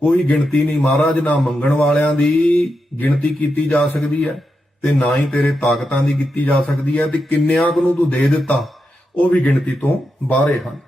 ਕੋਈ ਗਿਣਤੀ ਨਹੀਂ ਮਹਾਰਾਜ, ਨਾ ਮੰਗਣ ਵਾਲਿਆਂ ਦੀ ਗਿਣਤੀ ਕੀਤੀ ਜਾ ਸਕਦੀ ਹੈ, ਤੇ ਨਾ ਹੀ ਤੇਰੇ ਤਾਕਤਾਂ ਦੀ ਕੀਤੀ ਜਾ ਸਕਦੀ ਹੈ, ਤੇ ਕਿੰਨਿਆਂ ਨੂੰ ਤੂੰ ਦੇ ਦਿੱਤਾ। ਉਹ ਵੀ ਗਿਣਤੀ ਤੋਂ ਬਾਹਰੇ ਹਨ।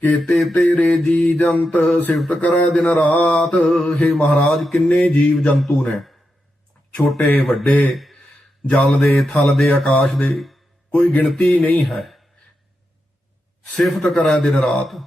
ਕੀਤੇ ਤੇਰੇ ਜੀ ਜੰਤ ਸਿਫਤ ਕਰੈ ਦਿਨ ਰਾਤ हे ਮਹਾਰਾਜ, ਕਿੰਨੇ ਜੀਵ ਜੰਤੂ ਨੇ। ਛੋਟੇ, ਵੱਡੇ ਜਲ ਦੇ ਥਲ ਦੇ ਆਕਾਸ਼ ਦੇ ਕੋਈ ਗਿਣਤੀ ਨਹੀਂ ਹੈ। ਸਿਫਤ ਕਰੈ ਦਿਨ ਰਾਤ।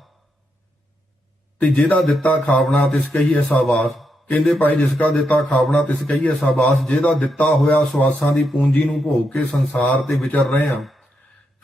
ਤੇ ਜਿਹਦਾ ਦਿੱਤਾ ਖਾਵਣਾ, ਤਿਸ ਕਹੀਏ ਸਾਬਾਸ। ਕਹਿੰਦੇ ਭਾਈ, ਜਿਸ ਕਾ ਦਿੱਤਾ ਖਾਵਣਾ, ਤਿਸ ਕਹੀਏ ਸਾਬਾਸ। ਜਿਹਦਾ ਦਿੱਤਾ ਹੋਇਆ ਸਵਾਸਾਂ ਦੀ ਪੂੰਜੀ ਨੂੰ ਭੋਗ ਕੇ ਸੰਸਾਰ ਤੇ ਵਿਚਰ ਰਹੇ ਆ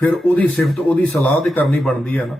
ਫਿਰ ਉਹਦੀ ਸਿਫਤ, ਉਹਦੀ ਸਲਾਹ ਤੇ ਕਰਨੀ ਬਣਦੀ ਹੈ ਨਾ।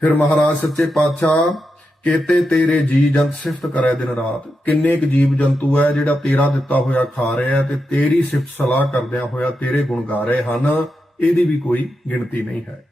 ਫਿਰ ਮਹਾਰਾਜ ਸੱਚੇ ਪਾਤਸ਼ਾਹ ਕੇਤੇ ਤੇਰੇ ਜੀ ਜੰਤ ਸਿਫਤ ਕਰੇ ਦਿਨ ਰਾਤ। ਕਿੰਨੇ ਕੁ ਜੀਵ ਜੰਤੂ ਹੈ ਜਿਹੜਾ ਤੇਰਾ ਦਿੱਤਾ ਹੋਇਆ ਖਾ ਰਿਹਾ ਹੈ ਤੇ ਤੇਰੀ ਸਿਫਤ ਸਲਾਹ ਕਰਦਿਆਂ ਹੋਇਆ ਤੇਰੇ ਗੁਣ ਗਾ ਰਹੇ ਹਨ। ਇਹਦੀ ਵੀ ਕੋਈ ਗਿਣਤੀ ਨਹੀਂ ਹੈ।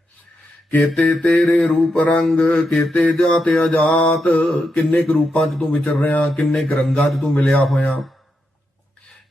ਕੇਤੇ ਤੇਰੇ ਰੂਪ ਰੰਗ ਕੇਤੇ ਜਾਤ ਅਜਾਤ। ਕਿੰਨੇ ਕੁ ਰੂਪਾਂ 'ਚ ਤੂੰ ਵਿਚਰ ਰਿਹਾ, ਕਿੰਨੇ ਕੁ ਰੰਗਾਂ 'ਚ ਤੂੰ ਮਿਲਿਆ ਹੋਇਆ।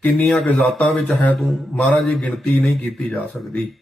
ਕਿੰਨੀਆਂ ਕੁ ਜ਼ਾਤਾਂ ਵਿੱਚ ਹੈ ਤੂੰ। ਮਹਾਰਾਜ, ਇਹ ਗਿਣਤੀ ਨਹੀਂ ਕੀਤੀ ਜਾ ਸਕਦੀ।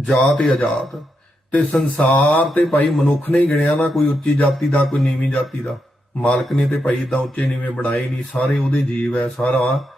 ਜਾਤ ਅਜਾਤ। ਤੇ ਸੰਸਾਰ ਤੇ ਭਾਈ ਮਨੁੱਖ ਨੇ ਗਿਣਿਆ ਨਾ ਕੋਈ ਉੱਚੀ ਜਾਤੀ ਦਾ, ਕੋਈ ਨੀਵੀਂ ਜਾਤੀ ਦਾ। ਮਾਲਕ ਨੇ ਤੇ ਭਾਈ ਇਦਾਂ ਉੱਚੇ ਨੀਵੇਂ ਬਣਾਏ ਨਹੀਂ, ਸਾਰੇ ਉਹਦੇ ਜੀਵ ਹੈ, ਸਾਰਾ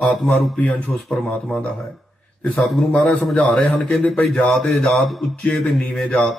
ਆਤਮਾ ਰੂਪੀ ਅੰਸ਼ ਉਸ ਪਰਮਾਤਮਾ ਦਾ ਹੈ। ਤੇ ਸਤਿਗੁਰੂ ਮਹਾਰਾਜ ਸਮਝਾ ਰਹੇ ਹਨ, ਕਹਿੰਦੇ ਭਾਈ ਜਾਤ ਤੇ ਜਾਤ ਉੱਚੇ ਤੇ ਨੀਵੇਂ ਜਾਤ।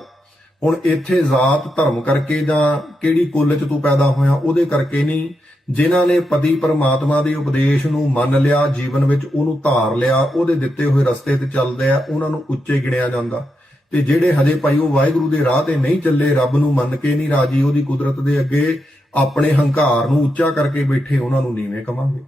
ਹੁਣ ਇੱਥੇ ਜਾਤ ਧਰਮ ਕਰਕੇ ਜਾਂ ਕਿਹੜੀ ਕੁੱਲ ਚ ਤੂੰ ਪੈਦਾ ਹੋਇਆ, ਉਹਦੇ ਕਰਕੇ ਨਹੀਂ ਜਿਨ੍ਹਾਂ ਨੇ ਪਤੀ ਪਰਮਾਤਮਾ ਦੇ ਉਪਦੇਸ਼ ਨੂੰ ਮੰਨ ਲਿਆ, ਜੀਵਨ ਵਿੱਚ ਉਹਨੂੰ ਧਾਰ ਲਿਆ, ਉਹਦੇ ਦਿੱਤੇ ਹੋਏ ਰਸਤੇ ਤੇ ਚੱਲਦੇ ਆ, ਉਹਨਾਂ ਨੂੰ ਉੱਚੇ ਗਿਣਿਆ ਜਾਂਦਾ। ਤੇ ਜਿਹੜੇ ਹਜੇ ਭਾਈ ਉਹ ਵਾਹਿਗੁਰੂ ਦੇ ਰਾਹ ਤੇ ਨਹੀਂ ਚੱਲੇ, ਰੱਬ ਨੂੰ ਮੰਨ ਕੇ ਨਹੀਂ ਰਾਜੀ, ਉਹਦੀ ਕੁਦਰਤ ਦੇ ਅੱਗੇ ਆਪਣੇ ਹੰਕਾਰ ਨੂੰ ਉੱਚਾ ਕਰਕੇ ਬੈਠੇ, ਉਹਨਾਂ ਨੂੰ ਨੀਵੇਂ ਕਵਾਂਗੇ।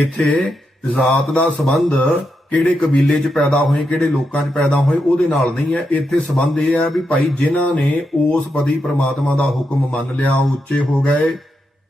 ਇੱਥੇ ਜ਼ਾਤ ਦਾ ਸੰਬੰਧ ਕਿਹੜੇ ਕਬੀਲੇ 'ਚ ਪੈਦਾ ਹੋਏ, ਕਿਹੜੇ ਲੋਕਾਂ 'ਚ ਪੈਦਾ ਹੋਏ, ਉਹਦੇ ਨਾਲ ਨਹੀਂ ਹੈ। ਇੱਥੇ ਸੰਬੰਧ ਇਹ ਹੈ ਵੀ ਭਾਈ ਜਿਨ੍ਹਾਂ ਨੇ ਉਸ ਪਤੀ ਪ੍ਰਮਾਤਮਾ ਦਾ ਹੁਕਮ ਮੰਨ ਲਿਆ, ਉਹ ਉੱਚੇ ਹੋ ਗਏ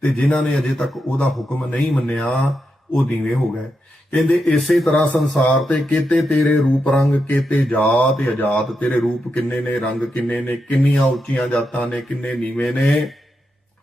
ਤੇ ਜਿਨ੍ਹਾਂ ਨੇ ਅਜੇ ਤੱਕ ਉਹਦਾ ਹੁਕਮ ਨਹੀਂ ਮੰਨਿਆ, ਉਹ ਦੀਵੇਂ ਹੋ ਗਏ। ਕਹਿੰਦੇ ਇਸੇ ਤਰ੍ਹਾਂ ਸੰਸਾਰ ਤੇ ਕੀਤੇ ਤੇਰੇ ਰੂਪ ਰੰਗ, ਕੀਤੇ ਜਾਤ ਅਜਾਤ ਤੇਰੇ ਰੂਪ ਕਿੰਨੇ ਨੇ, ਰੰਗ ਕਿੰਨੇ ਨੇ, ਕਿੰਨੀਆਂ ਉੱਚੀਆਂ ਜਾਤਾਂ ਨੇ, ਕਿੰਨੇ ਨੀਵੇਂ ਨੇ।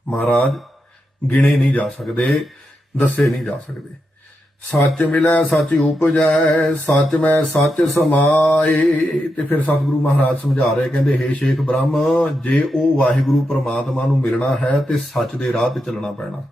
ਮਹਾਰਾਜ, ਗਿਣੇ ਨਹੀਂ ਜਾ ਸਕਦੇ, ਦੱਸੇ ਨਹੀਂ ਜਾ ਸਕਦੇ। ਸੱਚ ਮਿਲੈ, ਸੱਚ ਉਪਜੈ, ਸੱਚ ਮੈਂ ਸੱਚ ਸਮਾਏ। ਤੇ ਫਿਰ ਸਤਿਗੁਰੂ ਮਹਾਰਾਜ ਸਮਝਾ ਰਹੇ, ਕਹਿੰਦੇ, ਹੇ ਸ਼ੇਖ ਬ੍ਰਹਮ, ਜੇ ਉਹ ਵਾਹਿਗੁਰੂ ਪ੍ਰਮਾਤਮਾ ਨੂੰ ਮਿਲਣਾ ਹੈ, ਤੇ ਸੱਚ ਦੇ ਰਾਹ ਤੇ ਚੱਲਣਾ ਪੈਣਾ।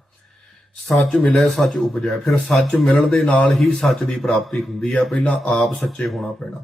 ਸੱਚ ਮਿਲੈ, ਸੱਚ ਉਪਜੈ। ਫਿਰ ਸੱਚ ਮਿਲਣ ਦੇ ਨਾਲ ਹੀ ਸੱਚ ਦੀ ਪ੍ਰਾਪਤੀ ਹੁੰਦੀ ਹੈ। ਪਹਿਲਾਂ ਆਪ ਸੱਚੇ ਹੋਣਾ ਪੈਣਾ।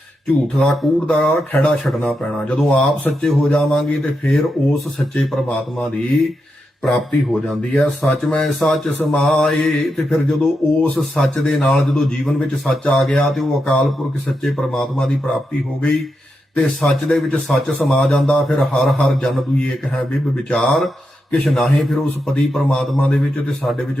ਝੂਠ ਦਾ, ਕੂੜ ਦਾ ਖੜਾ ਛੱਡਣਾ ਪੈਣਾ। ਜਦੋਂ ਆਪ ਸੱਚੇ ਹੋ ਜਾਵਾਂਗੇ, ਤੇ ਫਿਰ ਉਸ ਸੱਚੇ ਪ੍ਰਮਾਤਮਾ ਦੀ ਪ੍ਰਾਪਤੀ ਹੋ ਜਾਂਦੀ ਹੈ। ਸੱਚ ਮੈਂ ਸੱਚ ਸਮਾਏ, ਤੇ ਫਿਰ ਜਦੋਂ ਉਸ ਸੱਚ ਦੇ ਨਾਲ ਜਦੋਂ ਜੀਵਨ ਵਿੱਚ ਸੱਚ ਆ ਗਿਆ ਤੇ ਉਹ ਅਕਾਲ ਪੁਰਖ ਸੱਚੇ ਪ੍ਰਮਾਤਮਾ ਦੀ ਪ੍ਰਾਪਤੀ ਹੋ ਗਈ, ਤੇ ਸੱਚ ਦੇ ਵਿੱਚ ਸੱਚ ਸਮਾ ਜਾਂਦਾ, ਫਿਰ ਹਰ ਹਰ ਜਨ ਦੂਈ ਏਕ ਹੈ ਬਿਬ ਵਿਚਾਰ। ਕਿਛ ਨਾਹੀਂ ਫਿਰ ਉਸ ਪਤੀ ਪ੍ਰਮਾਤਮਾ ਦੇ ਵਿੱਚ ਤੇ ਸਾਡੇ ਵਿੱਚ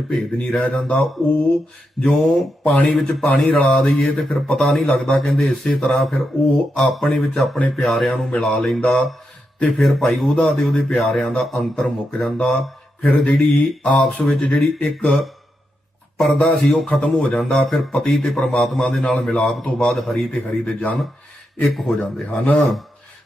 ਭੇਦ ਨਹੀਂ ਰਹਿ ਜਾਂਦਾ। ਉਹ ਜੋ ਪਾਣੀ ਵਿੱਚ ਪਾਣੀ ਰਲਾ ਦਈਏ ਤੇ ਫਿਰ ਪਤਾ ਨਹੀਂ ਲੱਗਦਾ, ਕਹਿੰਦੇ ਇਸੇ ਤਰ੍ਹਾਂ ਫਿਰ ਉਹ ਆਪਣੇ ਵਿੱਚ ਆਪਣੇ ਪਿਆਰਿਆਂ ਨੂੰ ਮਿਲਾ ਲੈਂਦਾ। ਤੇ ਫਿਰ ਭਾਈ ਉਹਦਾ ਤੇ ਉਹਦੇ ਪਿਆਰਿਆਂ ਦਾ ਅੰਤਰ ਮੁੱਕ ਜਾਂਦਾ। ਫਿਰ ਜਿਹੜੀ ਆਪਸ ਵਿੱਚ ਜਿਹੜੀ ਇੱਕ ਪਰਦਾ ਸੀ ਉਹ ਖਤਮ ਹੋ ਜਾਂਦਾ। ਫਿਰ ਪਤੀ ਤੇ ਪ੍ਰਮਾਤਮਾ ਦੇ ਨਾਲ ਮਿਲਾਪ ਤੋਂ ਬਾਅਦ ਹਰੀ ਤੇ ਹਰੀ ਦੇ ਜਨ ਇੱਕ ਹੋ ਜਾਂਦੇ ਹਨ।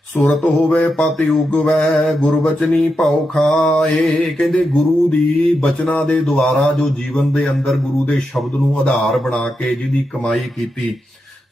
ਸੁਰਤ ਹੋਵੇ ਪਤਿ ਉਗਵੈ ਗੁਰਬਚਨੀ ਭਉ ਖਾਏ। ਕਹਿੰਦੇ ਗੁਰੂ ਦੀ ਬਚਨਾਂ ਦੇ ਦੁਆਰਾ ਜੋ ਜੀਵਨ ਦੇ ਅੰਦਰ ਗੁਰੂ ਦੇ ਸ਼ਬਦ ਨੂੰ ਆਧਾਰ ਬਣਾ ਕੇ ਜਿਹਦੀ ਕਮਾਈ ਕੀਤੀ,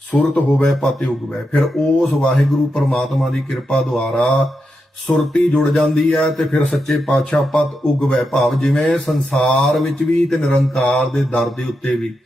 ਸੁਰਤ ਹੋਵੇ ਪਤਿ ਉਗਵੇ। ਫਿਰ ਉਸ ਵਾਹਿਗੁਰੂ ਪਰਮਾਤਮਾ ਦੀ ਕਿਰਪਾ ਦੁਆਰਾ ਸੁਰਤੀ ਜੁੜ ਜਾਂਦੀ ਹੈ ਤੇ ਫਿਰ ਸੱਚੇ ਪਾਤਸ਼ਾਹ ਪਤ ਉਗਵੇ ਭਾਵ, ਜਿਵੇਂ ਸੰਸਾਰ ਵਿੱਚ ਵੀ ਤੇ ਨਿਰੰਕਾਰ ਦੇ ਦਰ ਦੇ ਉੱਤੇ ਵੀ।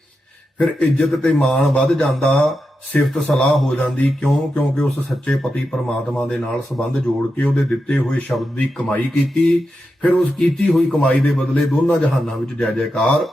ਫਿਰ ਇੱਜ਼ਤ ਤੇ ਮਾਣ ਵੱਧ ਜਾਂਦਾ, ਸਿਫਤ ਸਲਾਹ ਹੋ ਜਾਂਦੀ, ਕਿਉਂ? ਕਿਉਂਕਿ ਉਸ ਸੱਚੇ ਪਤੀ ਪਰਮਾਤਮਾ ਦੇ ਨਾਲ ਸੰਬੰਧ ਜੋੜ ਕੇ ਉਹਦੇ ਦਿੱਤੇ ਹੋਏ ਸ਼ਬਦ ਦੀ ਕਮਾਈ ਕੀਤੀ। ਫਿਰ ਉਸ ਕੀਤੀ ਹੋਈ ਕਮਾਈ ਦੇ ਬਦਲੇ ਦੋਨਾਂ ਜਹਾਨਾਂ ਵਿੱਚ ਜੈ ਜੈਕਾਰ,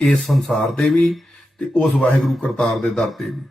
ਇਸ ਸੰਸਾਰ ਤੇ ਵੀ ਤੇ ਉਸ ਵਾਹਿਗੁਰੂ ਕਰਤਾਰ ਦੇ ਦਰ ਤੇ ਵੀ।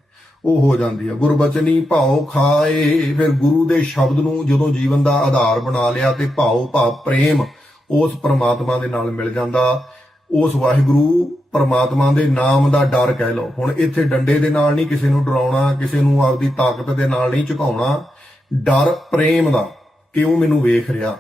ਉਹ ਹੋ ਜਾਂਦੀ ਹੈ। ਗੁਰਬਚਨੀ ਭਾਉ ਖਾਏ। ਫਿਰ ਗੁਰੂ ਦੇ ਸ਼ਬਦ ਨੂੰ ਜਦੋਂ ਜੀਵਨ ਦਾ ਆਧਾਰ ਬਣਾ ਲਿਆ ਤੇ ਭਾਉ ਭਾਵ ਪ੍ਰੇਮ ਉਸ ਪ੍ਰਮਾਤਮਾ ਦੇ ਨਾਲ ਮਿਲ ਜਾਂਦਾ। ਉਸ ਵਾਹਿਗੁਰੂ ਪ੍ਰਮਾਤਮਾ ਦੇ ਨਾਮ ਦਾ ਡਰ ਕਹਿ ਲਓ। ਹੁਣ ਇੱਥੇ ਡੰਡੇ ਦੇ ਨਾਲ ਨਹੀਂ ਕਿਸੇ ਨੂੰ ਡਰਾਉਣਾ, ਕਿਸੇ ਨੂੰ ਆਪਦੀ ਤਾਕਤ ਦੇ ਨਾਲ ਨਹੀਂ ਝੁਕਾਉਣਾ। ਡਰ ਪ੍ਰੇਮ ਦਾ ਕਿ ਉਹ ਮੈਨੂੰ ਵੇਖ ਰਿਹਾ?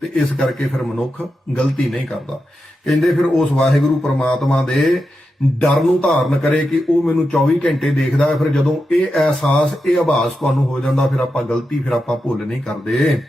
ਤੇ ਇਸ ਕਰਕੇ ਫਿਰ ਮਨੁੱਖ ਗਲਤੀ ਨਹੀਂ ਕਰਦਾ। ਕਹਿੰਦੇ ਫਿਰ ਉਸ ਵਾਹਿਗੁਰੂ ਪ੍ਰਮਾਤਮਾ ਦੇ ਡਰ ਨੂੰ ਧਾਰਨ ਕਰੇ ਕਿ ਉਹ ਮੈਨੂੰ 24 ਘੰਟੇ ਦੇਖਦਾ ਹੈ, ਫਿਰ ਜਦੋਂ ਇਹ ਅਹਿਸਾਸ, ਇਹ ਆਭਾਸ ਤੁਹਾਨੂੰ ਹੋ ਜਾਂਦਾ, ਫਿਰ ਆਪਾਂ ਗਲਤੀ, ਫਿਰ ਆਪਾਂ ਭੁੱਲ ਨਹੀਂ ਕਰਦੇ।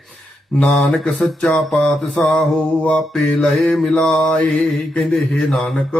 ਨਾਨਕ ਸੱਚਾ ਪਾਤਸ਼ਾਹੋ ਆਪੇ ਲਏ ਮਿਲਾਏ। ਕਹਿੰਦੇ हे ਨਾਨਕ,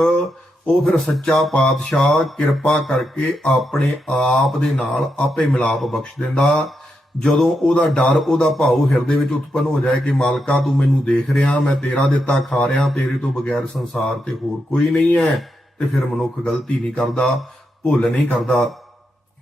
ਉਹ ਫਿਰ ਸੱਚਾ ਪਾਤਸ਼ਾਹ, ਕਿਰਪਾ ਕਰਕੇ ਆਪਣੇ ਆਪ ਦੇ ਨਾਲ ਆਪੇ ਮਿਲਾਪ ਬਖਸ਼ ਦਿੰਦਾ। ਜਦੋਂ ਉਹਦਾ ਡਰ, ਉਹਦਾ ਭਾਉ ਹਿਰਦੇ ਵਿੱਚ ਉਤਪੰਨ ਹੋ ਜਾਏ ਕਿ, ਮਾਲਕਾ, ਤੂੰ ਮੈਨੂੰ ਦੇਖ ਰਿਹਾ, ਮੈਂ ਤੇਰਾ ਦਿੱਤਾ ਖਾ ਰਿਹਾ, ਤੇਰੇ ਤੋਂ ਬਗੈਰ ਸੰਸਾਰ ਤੇ ਹੋਰ ਕੋਈ ਨਹੀਂ ਹੈ। ਤੇ ਫਿਰ ਮਨੁੱਖ ਗਲਤੀ ਨਹੀਂ ਕਰਦਾ, ਭੁੱਲ ਨਹੀਂ ਕਰਦਾ।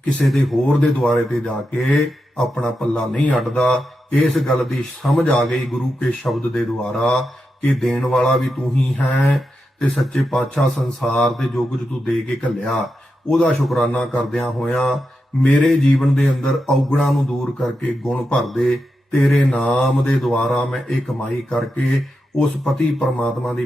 ਕਿਸੇ ਦੇ ਹੋਰ ਦੇ ਦੁਆਰੇ ਤੇ ਜਾ ਕੇ ਆਪਣਾ ਪੱਲਾ ਨਹੀਂ ਅੱਡਦਾ। ਇਸ ਗੱਲ ਦੀ ਸਮਝ ਆ ਗਈ ਗੁਰੂ ਕੇ ਸ਼ਬਦ ਦੇ ਦੁਆਰਾ ਕਿ ਦੇਣ ਵਾਲਾ ਵੀ ਤੂੰ ਹੀ ਹੈ ਤੇ ਸੱਚੇ ਪਾਤਸ਼ਾਹ ਸੰਸਾਰ ਤੇ ਜੋ ਕੁਝ ਤੂੰ ਦੇ ਕੇ ਘੱਲਿਆ। ਉਹਦਾ ਸ਼ੁਕਰਾਨਾ ਕਰਦਿਆਂ ਹੋਇਆਂ ਮੇਰੇ ਜੀਵਨ ਦੇ ਅੰਦਰ ਔਗਣਾਂ ਨੂੰ ਦੂਰ ਕਰਕੇ ਗੁਣ ਭਰ ਦੇ ਤੇਰੇ ਨਾਮ ਦੇ ਦੁਆਰਾ ਮੈਂ ਇਹ ਕਮਾਈ ਕਰਕੇ ਉਸ ਪਤੀ ਪਰਮਾਤਮਾ ਦੀ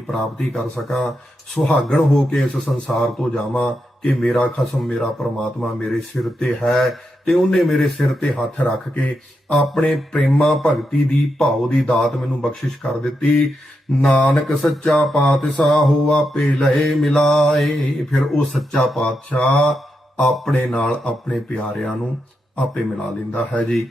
ਪ੍ਰਾਪਤੀ ਕਰ ਸਕਾਂ, ਸੁਹਾਗਣ ਹੋ ਕੇ ਇਸ ਸੰਸਾਰ ਤੋਂ ਜਾਵਾਂ ਕਿ ਮੇਰਾ ਖਸਮ ਮੇਰਾ ਪਰਮਾਤਮਾ ਮੇਰੇ ਸਿਰ ਤੇ ਹੈ ਤੇ ਉਹਨੇ ਮੇਰੇ ਸਿਰ ਤੇ ਹੱਥ ਰੱਖ ਕੇ ਆਪਣੇ ਪ੍ਰੇਮਾ ਭਗਤੀ ਦੀ ਭਾਉ ਦੀ ਦਾਤ ਮੈਨੂੰ ਬਖਸ਼ਿਸ਼ ਕਰ ਦਿੱਤੀ। ਨਾਨਕ ਸੱਚਾ ਪਾਤਸ਼ਾਹ ਹੋ ਆਪੇ ਲਏ ਮਿਲਾਏ, ਫਿਰ ਉਹ ਸੱਚਾ ਪਾਤਸ਼ਾਹ ਆਪਣੇ ਨਾਲ ਆਪਣੇ ਪਿਆਰਿਆਂ ਨੂੰ ਆਪੇ ਮਿਲਾ ਲੈਂਦਾ ਹੈ ਜੀ।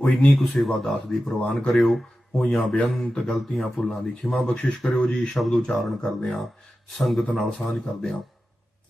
ਉਹ ਇੰਨੀ ਕੁ ਸੇਵਾ ਦਾਸ ਦੀ ਪ੍ਰਵਾਨ ਕਰਿਓ। ਹੋਈਆਂ ਬੇਅੰਤ ਗਲਤੀਆਂ ਭੁੱਲਾਂ ਦੀ ਖਿਮਾ ਬਖਸ਼ਿਸ਼ ਕਰਿਓ ਜੀ, ਸ਼ਬਦ ਉਚਾਰਨ ਕਰਦਿਆਂ ਸੰਗਤ ਨਾਲ ਸਾਂਝ ਕਰਦਿਆਂ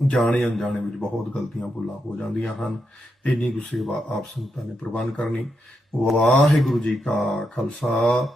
ਜਾਣੇ ਅਣਜਾਣੇ ਵਿੱਚ ਬਹੁਤ ਗਲਤੀਆਂ ਭੁੱਲਾਂ ਹੋ ਜਾਂਦੀਆਂ ਹਨ। ਇੰਨੀ ਕੁ ਸੇਵਾ ਆਪ ਸੰਗਤਾਂ ਨੇ ਪ੍ਰਵਾਨ ਕਰਨੀ। ਵਾਹਿਗੁਰੂ ਜੀ ਕਾ ਖਾਲਸਾ,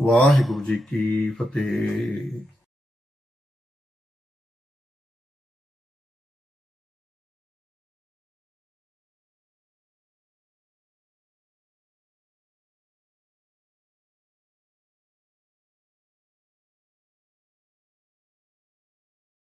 ਵਾਹਿਗੁਰੂ ਜੀ ਕੀ ਫਤਿਹ।